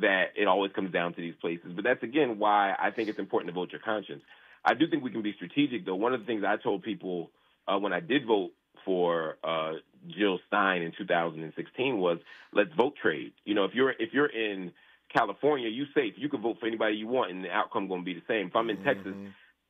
that it always comes down to these places. But that's again why I think it's important to vote your conscience. I do think we can be strategic though. One of the things I told people uh, when I did vote for uh, Jill Stein in 2016 was let's vote trade. You know, if you're if you're in California, you safe. You can vote for anybody you want, and the outcome going to be the same. If I'm in Texas,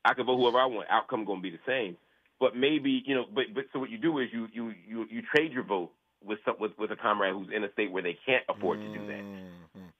I can vote whoever I want. Outcome going to be the same. But maybe you know, but but so what you do is you you you you trade your vote with some, with with a comrade who's in a state where they can't afford to do that,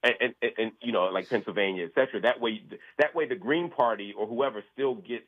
and, and and, and you know like Pennsylvania, et cetera. That way, that way the Green Party or whoever still gets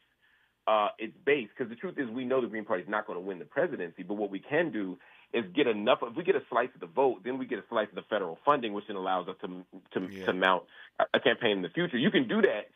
uh, its base. Because the truth is, we know the Green Party is not going to win the presidency. But what we can do is get enough. If we get a slice of the vote, then we get a slice of the federal funding, which then allows us to to, to mount a, a campaign in the future. You can do that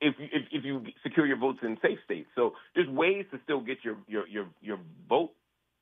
if if, if you secure your votes in safe states. So there's ways to still get your your your, your vote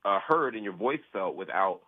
uh, heard and your voice felt without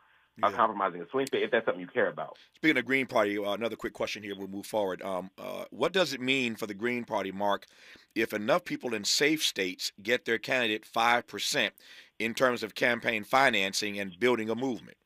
uh, compromising a swing state if that's something you care about. Speaking of Green Party, uh, another quick question here. We'll move forward. Um, uh, what does it mean for the Green Party, Marc, if enough people in safe states get their candidate five percent in terms of campaign financing and building a movement?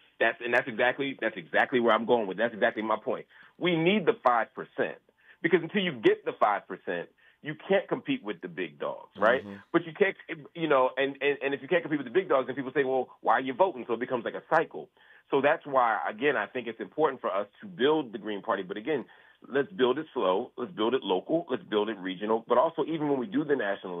That's and that's exactly that's exactly where I'm going with. That's exactly my point. We need the five percent because until you get the five percent, you can't compete with the big dogs, right? Mhm. But you can't, you know, and, and and if you can't compete with the big dogs, then people say, well, why are you voting? So it becomes like a cycle. So that's why, again, I think it's important for us to build the Green Party. But again, let's build it slow. Let's build it local. Let's build it regional. But also, even when we do the national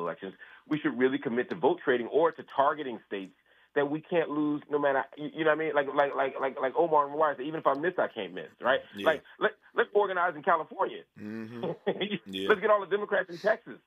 elections, we should really commit to vote trading or to targeting states that we can't lose no matter you you know what I mean like like like like like Omar and said even if I miss I can't miss right Yeah. like let let's organize in California Mm-hmm. Yeah. let's get all the Democrats in Texas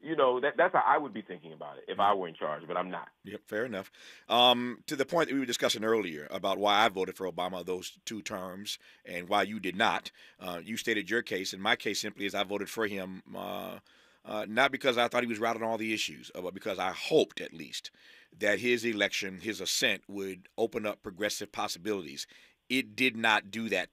you know that that's how I would be thinking about it if I were in charge but I'm not Yep, fair enough. Um, to the point that we were discussing earlier about why I voted for Obama those two terms and why you did not. Uh, you stated your case, and my case simply is I voted for him uh, uh, not because I thought he was right on all the issues, uh, but because I hoped at least that his election, his ascent, would open up progressive possibilities. It did not do that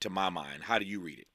to my mind. How do you read it?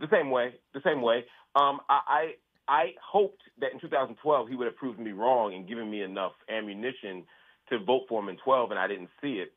the same way the same way um I. I I hoped that in 2012 he would have proved me wrong and given me enough ammunition to vote for him in 12, and I didn't see it.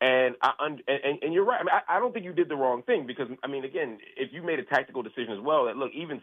And I un- and, and you're right. I, mean, I, I don't think you did the wrong thing because I mean, again, if you made a tactical decision as well, that look, even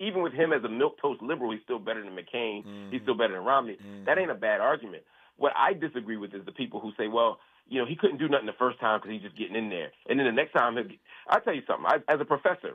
even with him as a milk toast liberal, he's still better than McCain. He's still better than Romney. That ain't a bad argument. What I disagree with is the people who say, well, you know, he couldn't do nothing the first time because he's just getting in there, and then the next time, he'll get- I'll tell you something. I, as a professor,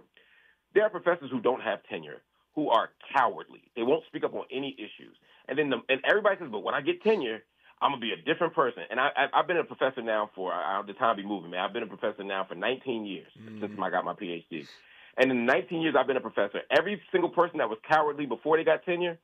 there are professors who don't have tenure who are cowardly. They won't speak up on any issues. And then the, and everybody says, but when I get tenure, I'm gonna be a different person. And I, I I've been a professor now for uh, the time be moving, man. I've been a professor now for 19 years since I got my PhD. And in the 19 years I've been a professor, every single person that was cowardly before they got tenure,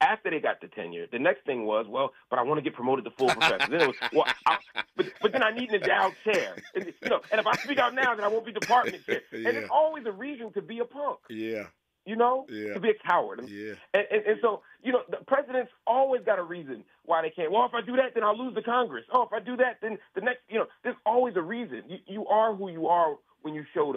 after they got the tenure, the next thing was, well, but I want to get promoted to full professor. then it was, well, I, but, but then I need an endowed chair. And, you know, and if I speak out now, then I won't be department chair. And Yeah. there's always a reason to be a punk Yeah. you know, Yeah. to be a coward. Yeah. And, and, and so, you know, the presidents always got a reason why they can't. Well, if I do that, then I'll lose the Congress. Oh, if I do that, then the next, you know, there's always a reason. You, you are who you are when you showed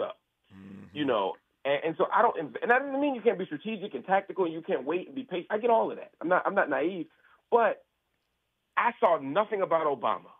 up, you know. And, and so I don't, and that doesn't mean you can't be strategic and tactical and you can't wait and be patient. I get all of that. I'm not, I'm not naive, but I saw nothing about Obama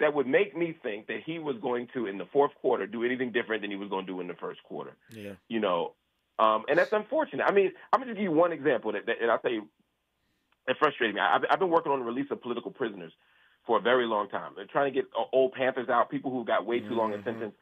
that would make me think that he was going to, in the fourth quarter, do anything different than he was going to do in the first quarter Yeah. you know, um, and that's unfortunate. I mean, I'm gonna give you one example that, that and I'll tell you, it frustrated me. I've, I've been working on the release of political prisoners for a very long time. They're trying to get uh, old Panthers out, people who got way too long a sentence.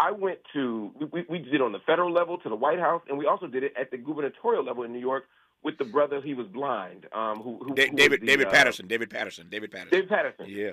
I went to we, we, did it on the federal level to the White House, and we also did it at the gubernatorial level in New York with the brother. He was blind. Um, who, who, Da- who David the, David uh, Paterson. David Paterson. David Paterson. David Paterson. Yeah.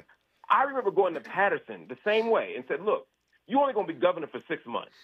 I remember going to Paterson the same way and said, look, you're only going to be governor for six months.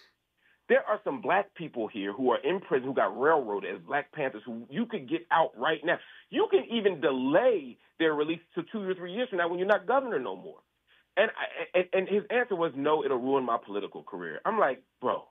There are some black people here who are in prison who got railroaded as Black Panthers who you could get out right now. You can even delay their release to two or three years from now when you're not governor no more. And, I, and, and his answer was, no, it'll ruin my political career. I'm like, bro,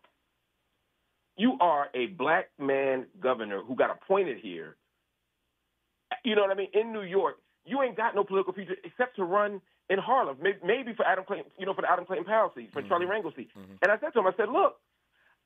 you are a black man governor who got appointed here. You know what I mean? In New York, you ain't got no political future except to run in Harlem, maybe, maybe for Adam Clayton, you know, for the Adam Clayton Powell seat, for mm-hmm. Charlie Rangel seat. Mm-hmm. And I said to him, I said, look,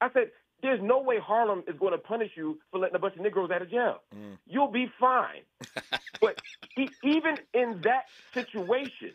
I said, there's no way Harlem is going to punish you for letting a bunch of Negroes out of jail. Mm. You'll be fine. but e- even in that situation,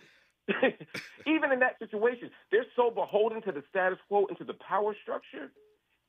even in that situation, they're so beholden to the status quo and to the power structure.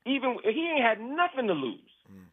Even he ain't had nothing to lose, mm.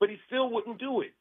but he still wouldn't do it.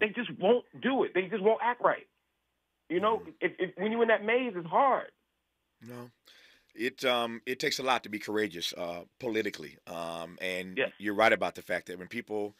They just won't do it. They just won't act right. You know, mm. if, if, when you're in that maze, it's hard. No, it um it takes a lot to be courageous uh, politically. Um, and yes. you're right about the fact that when people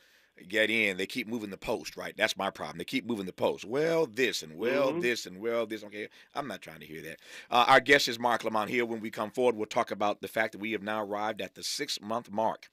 get in, they keep moving the post, right? That's my problem. They keep moving the post. Well, this and well, mm-hmm. this and well, this. Okay, I'm not trying to hear that. Uh, our guest is Marc Lamont Hill. When we come forward, we'll talk about the fact that we have now arrived at the six month mark.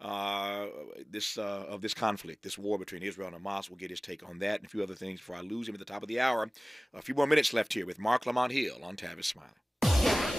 Uh, this uh, of this conflict, this war between Israel and Hamas. We'll get his take on that and a few other things before I lose him at the top of the hour. A few more minutes left here with Marc Lamont Hill on Tavis Smiley.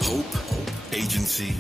Hope, agency,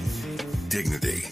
dignity.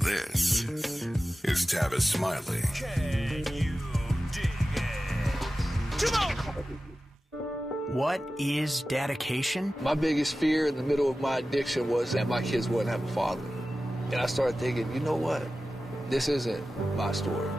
This is Tavis Smiley. What is dedication? My biggest fear in the middle of my addiction was that my kids wouldn't have a father. And I started thinking, you know what? This isn't my story.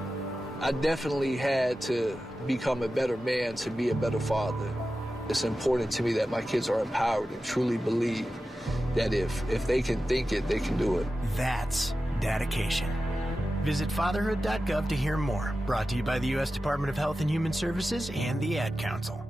I definitely had to become a better man to be a better father. It's important to me that my kids are empowered and truly believe that if, if they can think it, they can do it. That's dedication. Visit fatherhood.gov to hear more. Brought to you by the U.S. Department of Health and Human Services and the Ad Council.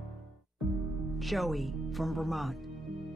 Joey from Vermont,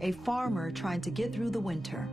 a farmer trying to get through the winter.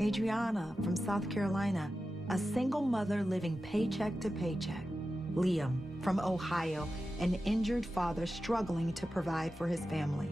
Adriana from South Carolina, a single mother living paycheck to paycheck. Liam from Ohio, an injured father struggling to provide for his family.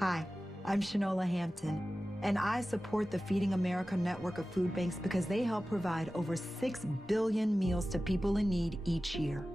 Hi, I'm Shanola Hampton and I support the Feeding America network of food banks because they help provide over 6 billion meals to people in need each year.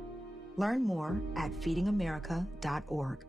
Learn more at feedingamerica.org.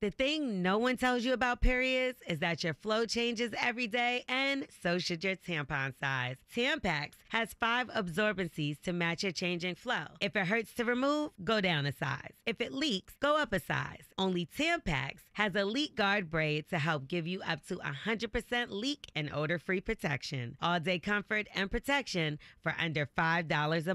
The thing no one tells you about periods is that your flow changes every day, and so should your tampon size. Tampax has five absorbencies to match your changing flow. If it hurts to remove, go down a size. If it leaks, go up a size. Only Tampax has a leak guard braid to help give you up to 100% leak and odor-free protection. All-day comfort and protection for under $5 a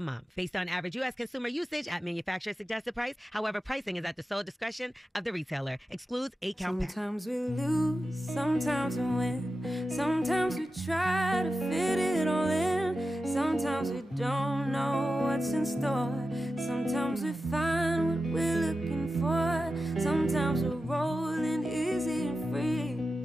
month. Based on average U.S. consumer usage at manufacturer suggested price. However, pricing is at the sole discretion of the retailer excludes eight count Sometimes we lose, sometimes we win. Sometimes we try to fit it all in. Sometimes we don't know what's in store. Sometimes we find what we're looking for. Sometimes we're rolling easy and free.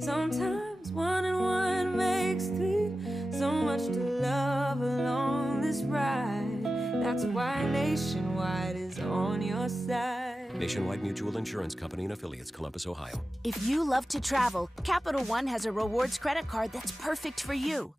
Sometimes one and one makes three. So much to love along this ride. That's why Nationwide is on your side. Nationwide Mutual Insurance Company and affiliates, Columbus, Ohio. If you love to travel, Capital One has a rewards credit card that's perfect for you.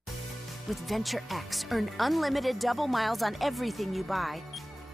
With Venture X, earn unlimited double miles on everything you buy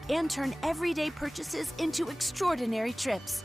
and turn everyday purchases into extraordinary trips.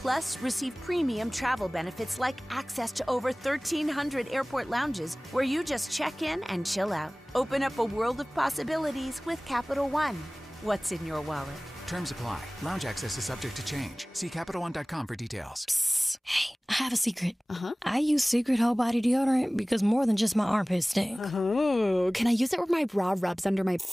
Plus, receive premium travel benefits like access to over 1,300 airport lounges where you just check in and chill out. Open up a world of possibilities with Capital One. What's in your wallet? Terms apply. Lounge access is subject to change. See CapitalOne.com for details. Psst. Hey, I have a secret. Uh huh. I use Secret Whole Body Deodorant because more than just my armpits stink. Oh, can I use it where my bra rubs under my.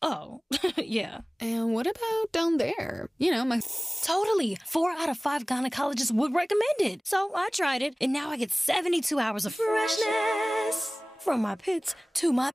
Oh, yeah. And what about down there? You know, my. Totally. Four out of five gynecologists would recommend it. So I tried it, and now I get 72 hours of freshness from my pits to my.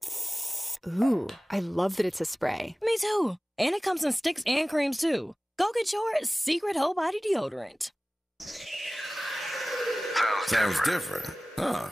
Ooh, I love that it's a spray. Me too. And it comes in sticks and creams too. Go get your secret whole body deodorant. Sounds different, huh?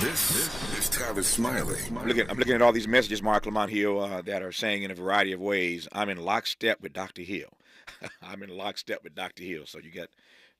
This, this is Tavis Smiley. I'm looking, I'm looking at all these messages, Marc Lamont Hill, uh, that are saying in a variety of ways, I'm in lockstep with Dr. Hill. I'm in lockstep with Dr. Hill. So you got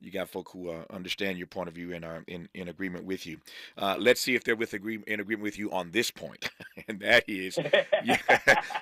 you got folk who uh, understand your point of view and are in, in agreement with you. Uh, let's see if they're with agree, in agreement with you on this point. and that is, you,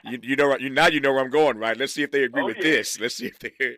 you, you, know, you now you know where I'm going, right? Let's see if they agree oh, with yeah. this. Let's see if they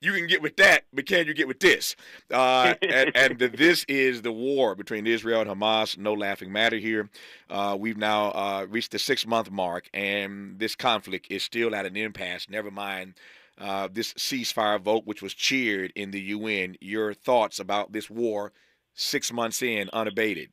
you can get with that, but can you get with this? Uh, and, and the, this is the war between Israel and Hamas. No laughing matter here. Uh, we've now uh, reached the six month mark, and this conflict is still at an impasse. Never mind uh, this ceasefire vote, which was cheered in the UN. Your thoughts about this war six months in, unabated?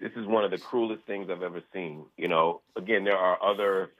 This is one of the cruelest things I've ever seen. You know, again, there are other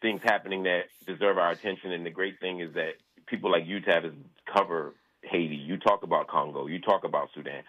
things happening that deserve our attention, and the great thing is that people like you, Tavis, cover Haiti, you talk about Congo, you talk about Sudan.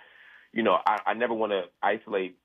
You know, I, I never want to isolate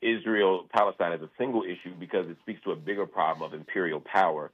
Israel Palestine as a single issue because it speaks to a bigger problem of imperial power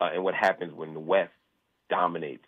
uh, and what happens when the West dominates.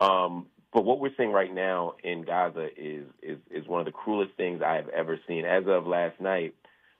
Um, but what we're seeing right now in Gaza is is is one of the cruelest things I have ever seen. As of last night,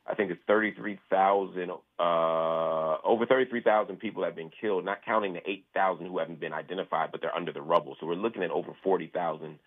I think it's 33,000, uh, over 33,000 people have been killed, not counting the 8,000 who haven't been identified, but they're under the rubble. So we're looking at over 40,000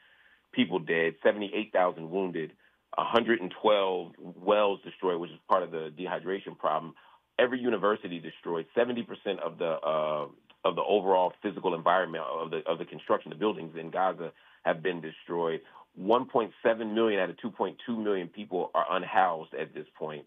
people dead, 78,000 wounded, 112 wells destroyed, which is part of the dehydration problem. Every university destroyed. 70% of the uh, of the overall physical environment of the of the construction, the buildings in Gaza have been destroyed. 1.7 million out of 2.2 million people are unhoused at this point.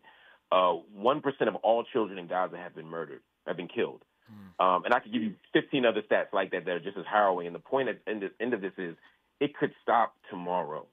Uh, one uh, of all children in Gaza have been murdered, have been killed. Mm. Um, and I could give you 15 other stats like that that are just as harrowing. And the point at the end, end of this is it could stop tomorrow.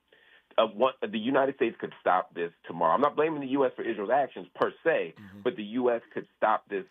Uh, what, the United States could stop this tomorrow. I'm not blaming the U.S. for Israel's actions per se, mm-hmm. but the U.S. could stop this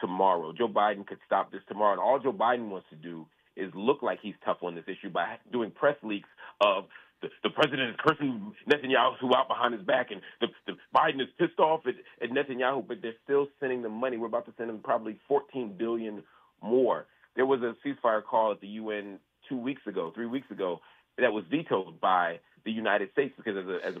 tomorrow. Joe Biden could stop this tomorrow. And all Joe Biden wants to do is look like he's tough on this issue by doing press leaks of the, the president is cursing Netanyahu out behind his back, and the, the Biden is pissed off at, at Netanyahu, but they're still sending the money. We're about to send them probably 14 billion more. There was a ceasefire call at the UN two weeks ago, three weeks ago, that was vetoed by the United States because as a, as a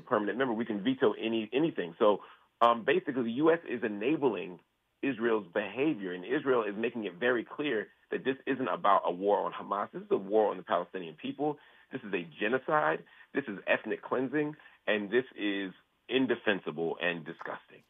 permanent member, we can veto any anything. So um, basically, the U.S. is enabling Israel's behavior, and Israel is making it very clear that this isn't about a war on Hamas. This is a war on the Palestinian people. This is a genocide. This is ethnic cleansing, and this is indefensible and disgusting.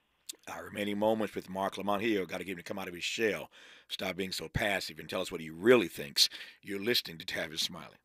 Our remaining moments with Marc Lamont Hill. Got to get him to come out of his shell, stop being so passive, and tell us what he really thinks. You're listening to Tavis Smiley.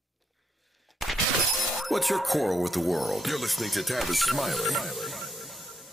What's your quarrel with the world? You're listening to Tavis Smiley.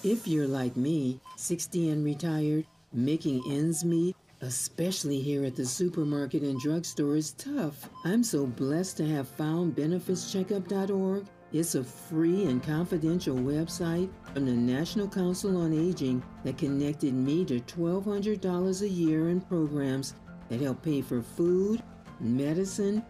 If you're like me, 60 and retired, making ends meet, especially here at the supermarket and drugstore, is tough. I'm so blessed to have found benefitscheckup.org. It's a free and confidential website from the National Council on Aging that connected me to $1,200 a year in programs that help pay for food, medicine,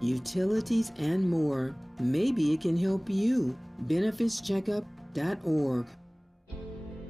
utilities, and more. Maybe it can help you. BenefitsCheckup.org.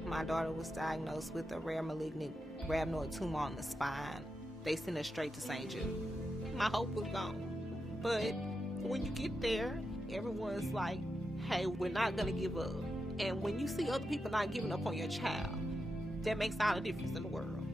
My daughter was diagnosed with a rare malignant rhabdoid tumor on the spine. They sent her straight to St. Jude. My hope was gone. But when you get there, everyone's like, hey, we're not going to give up. And when you see other people not giving up on your child, that makes all the difference in the world.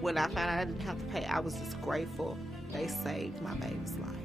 When I found out I didn't have to pay, I was just grateful they saved my baby's life.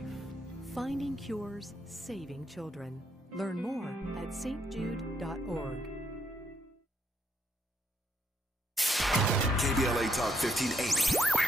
Finding cures, saving children. Learn more at stjude.org. KBLA Talk 1580.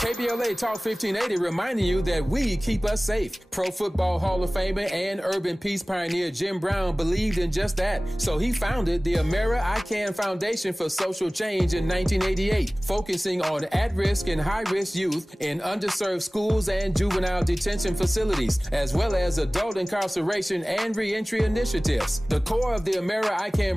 KBLA Talk 1580 reminding you that we keep us safe. Pro Football Hall of Famer and urban peace pioneer Jim Brown believed in just that. So he founded the Amer-I-Can Foundation for Social Change in 1988, focusing on at risk and high risk youth in underserved schools and juvenile detention facilities, as well as adult incarceration and reentry initiatives. The core of the Amer-I-Can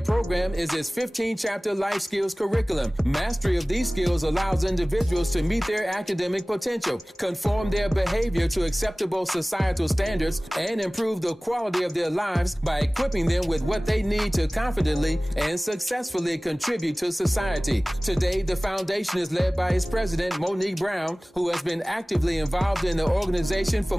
program is its 15 chapter life skills curriculum. Mastery of these skills allows individuals to meet their academic academic potential, conform their behavior to acceptable societal standards, and improve the quality of their lives by equipping them with what they need to confidently and successfully contribute to society. Today, the foundation is led by its president, Monique Brown, who has been actively involved in the organization for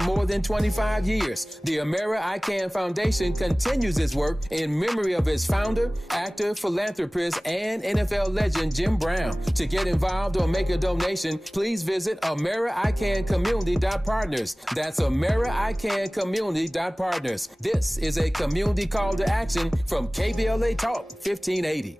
more than 25 years. The Amer-I-Can Foundation continues its work in memory of its founder, actor, philanthropist, and NFL legend Jim Brown. To get involved or make a donation, please visit visit AmeriICANCommunity.partners. That's AmeriICANCommunity.partners. This is a community call to action from KBLA Talk 1580.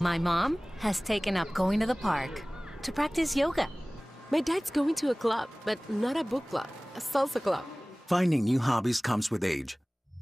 My mom has taken up going to the park to practice yoga. My dad's going to a club, but not a book club, a salsa club. Finding new hobbies comes with age.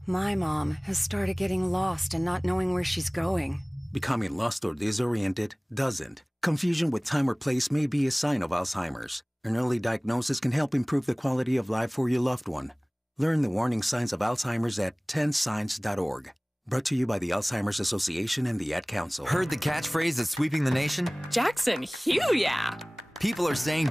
My mom has started getting lost and not knowing where she's going. Becoming lost or disoriented doesn't. Confusion with time or place may be a sign of Alzheimer's. An early diagnosis can help improve the quality of life for your loved one. Learn the warning signs of Alzheimer's at 10signs.org. Brought to you by the Alzheimer's Association and the Ad Council. Heard the catchphrase that's sweeping the nation? Jackson, Hugh, yeah. People are saying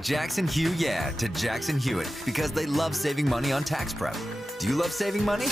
Jackson Hewitt yeah to Jackson Hewitt because they love saving money on tax prep. Do you love saving money?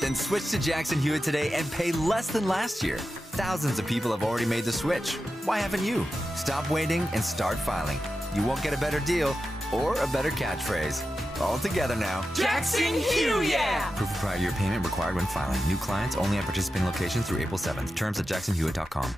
Then switch to Jackson Hewitt today and pay less than last year. Thousands of people have already made the switch. Why haven't you? Stop waiting and start filing. You won't get a better deal or a better catchphrase. All together now. Jackson Hewitt yeah! Proof of prior year payment required when filing. New clients only at participating locations through April 7th. Terms at jacksonhewitt.com.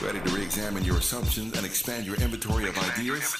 Ready to re-examine your assumptions and expand your inventory of ideas?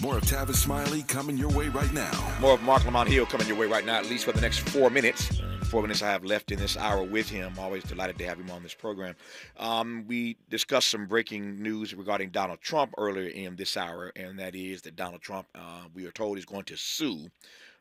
More of Tavis Smiley coming your way right now. More of Marc Lamont Hill coming your way right now, at least for the next four minutes. Four minutes I have left in this hour with him. Always delighted to have him on this program. Um, we discussed some breaking news regarding Donald Trump earlier in this hour, and that is that Donald Trump, uh, we are told, is going to sue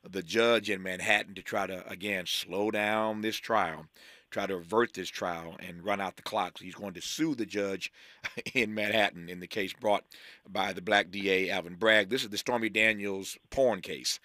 the judge in Manhattan to try to, again, slow down this trial try to avert this trial and run out the clock. So he's going to sue the judge in Manhattan in the case brought by the black DA Alvin Bragg. This is the Stormy Daniels porn case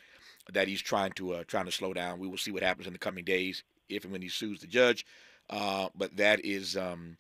that he's trying to uh, trying to slow down. We will see what happens in the coming days if and when he sues the judge. Uh, but that is um,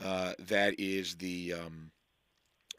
uh, that is the um,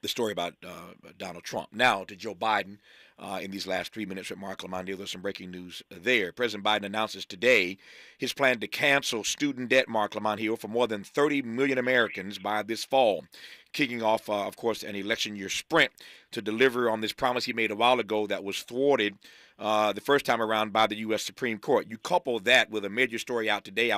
the story about uh, Donald Trump. Now to Joe Biden uh, in these last three minutes with Marc Lamont. There's some breaking news there. President Biden announces today his plan to cancel student debt, Marc Lamont Hill, for more than 30 million Americans by this fall, kicking off, uh, of course, an election year sprint to deliver on this promise he made a while ago that was thwarted uh, the first time around by the U.S. Supreme Court. You couple that with a major story out today I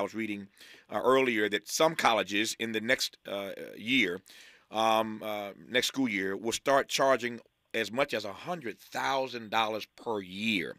was reading uh, earlier that some colleges in the next uh, year, um, uh, next school year, will start charging as much as $100,000 per year.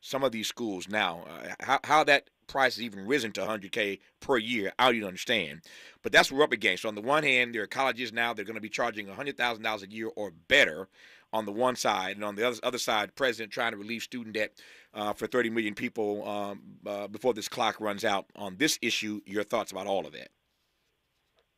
Some of these schools now, uh, how, how that price has even risen to 100K per year, I don't understand. But that's what we're up against. So on the one hand, there are colleges now that are going to be charging $100,000 a year or better on the one side, and on the other, other side, president trying to relieve student debt uh, for 30 million people um, uh, before this clock runs out. On this issue, your thoughts about all of that?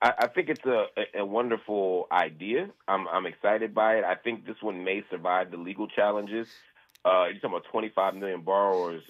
I, I think it's a, a wonderful idea. I'm, I'm excited by it. I think this one may survive the legal challenges. Uh, you're talking about 25 million borrowers.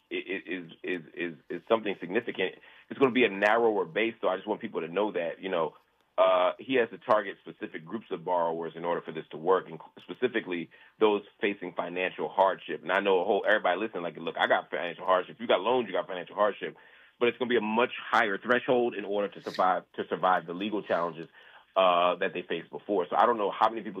Is is is is something significant. It's going to be a narrower base, so I just want people to know that you know uh, he has to target specific groups of borrowers in order for this to work, and specifically those facing financial hardship. And I know a whole everybody listening, like, look, I got financial hardship. You got loans, you got financial hardship but it's going to be a much higher threshold in order to survive to survive the legal challenges uh, that they faced before. So I don't know how many people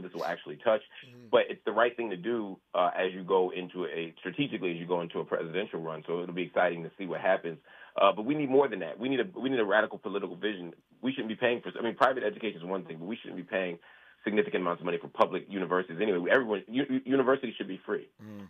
this will actually touch, mm-hmm. but it's the right thing to do uh, as you go into a strategically as you go into a presidential run. So it'll be exciting to see what happens. Uh, but we need more than that. We need a we need a radical political vision. We shouldn't be paying for. I mean, private education is one thing, but we shouldn't be paying significant amounts of money for public universities anyway. Everyone, u- universities should be free. Mm.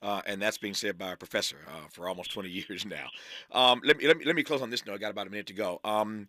Uh, and that's being said by a professor uh, for almost 20 years now. Um, let, me, let, me, let me close on this note. I got about a minute to go. Um,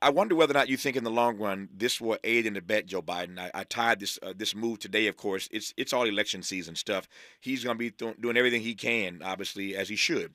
I wonder whether or not you think in the long run this will aid and abet Joe Biden. I, I tied this uh, this move today. Of course, it's it's all election season stuff. He's going to be th- doing everything he can, obviously, as he should,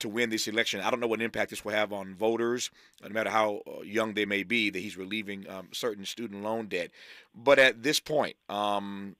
to win this election. I don't know what impact this will have on voters, no matter how uh, young they may be. That he's relieving um, certain student loan debt, but at this point, um,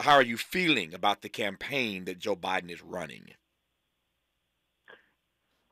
how are you feeling about the campaign that Joe Biden is running?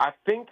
I think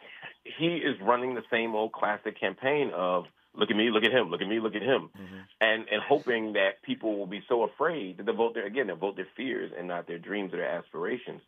he is running the same old classic campaign of look at me, look at him, look at me, look at him, mm-hmm. and and hoping that people will be so afraid that they vote their again they vote their fears and not their dreams or their aspirations.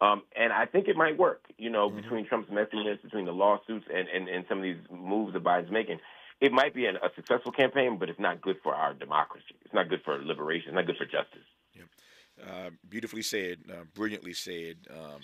Um, and I think it might work, you know, mm-hmm. between Trump's messiness, between the lawsuits, and, and, and some of these moves that Biden's making it might be an, a successful campaign, but it's not good for our democracy. It's not good for liberation. It's not good for justice. Yeah. Uh, beautifully said, uh, brilliantly said, um,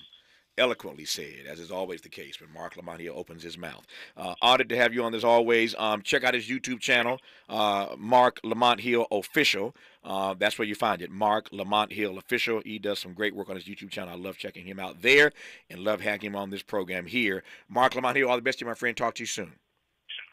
eloquently said, as is always the case when Marc Lamont Hill opens his mouth. Uh, honored to have you on as always. Um, check out his YouTube channel, uh, Marc Lamont Hill Official. Uh, that's where you find it, Marc Lamont Hill Official. He does some great work on his YouTube channel. I love checking him out there and love having him on this program here. Marc Lamont Hill, all the best to you, my friend. Talk to you soon.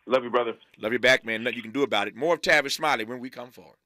Love you, brother. Love you back, man. Nothing you can do about it. More of Tavis Smiley when we come forward.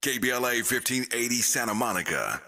KBLA 1580 Santa Monica.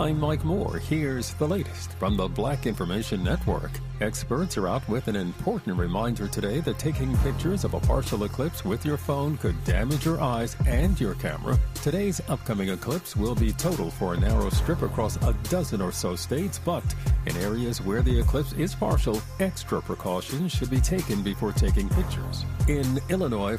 I'm Mike Moore. Here's the latest from the Black Information Network. Experts are out with an important reminder today that taking pictures of a partial eclipse with your phone could damage your eyes and your camera. Today's upcoming eclipse will be total for a narrow strip across a dozen or so states, but in areas where the eclipse is partial, extra precautions should be taken before taking pictures. In Illinois,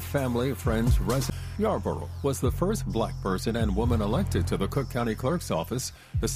family, friends, residents, Yarborough was the first black person and woman elected to the Cook County Clerk's office. The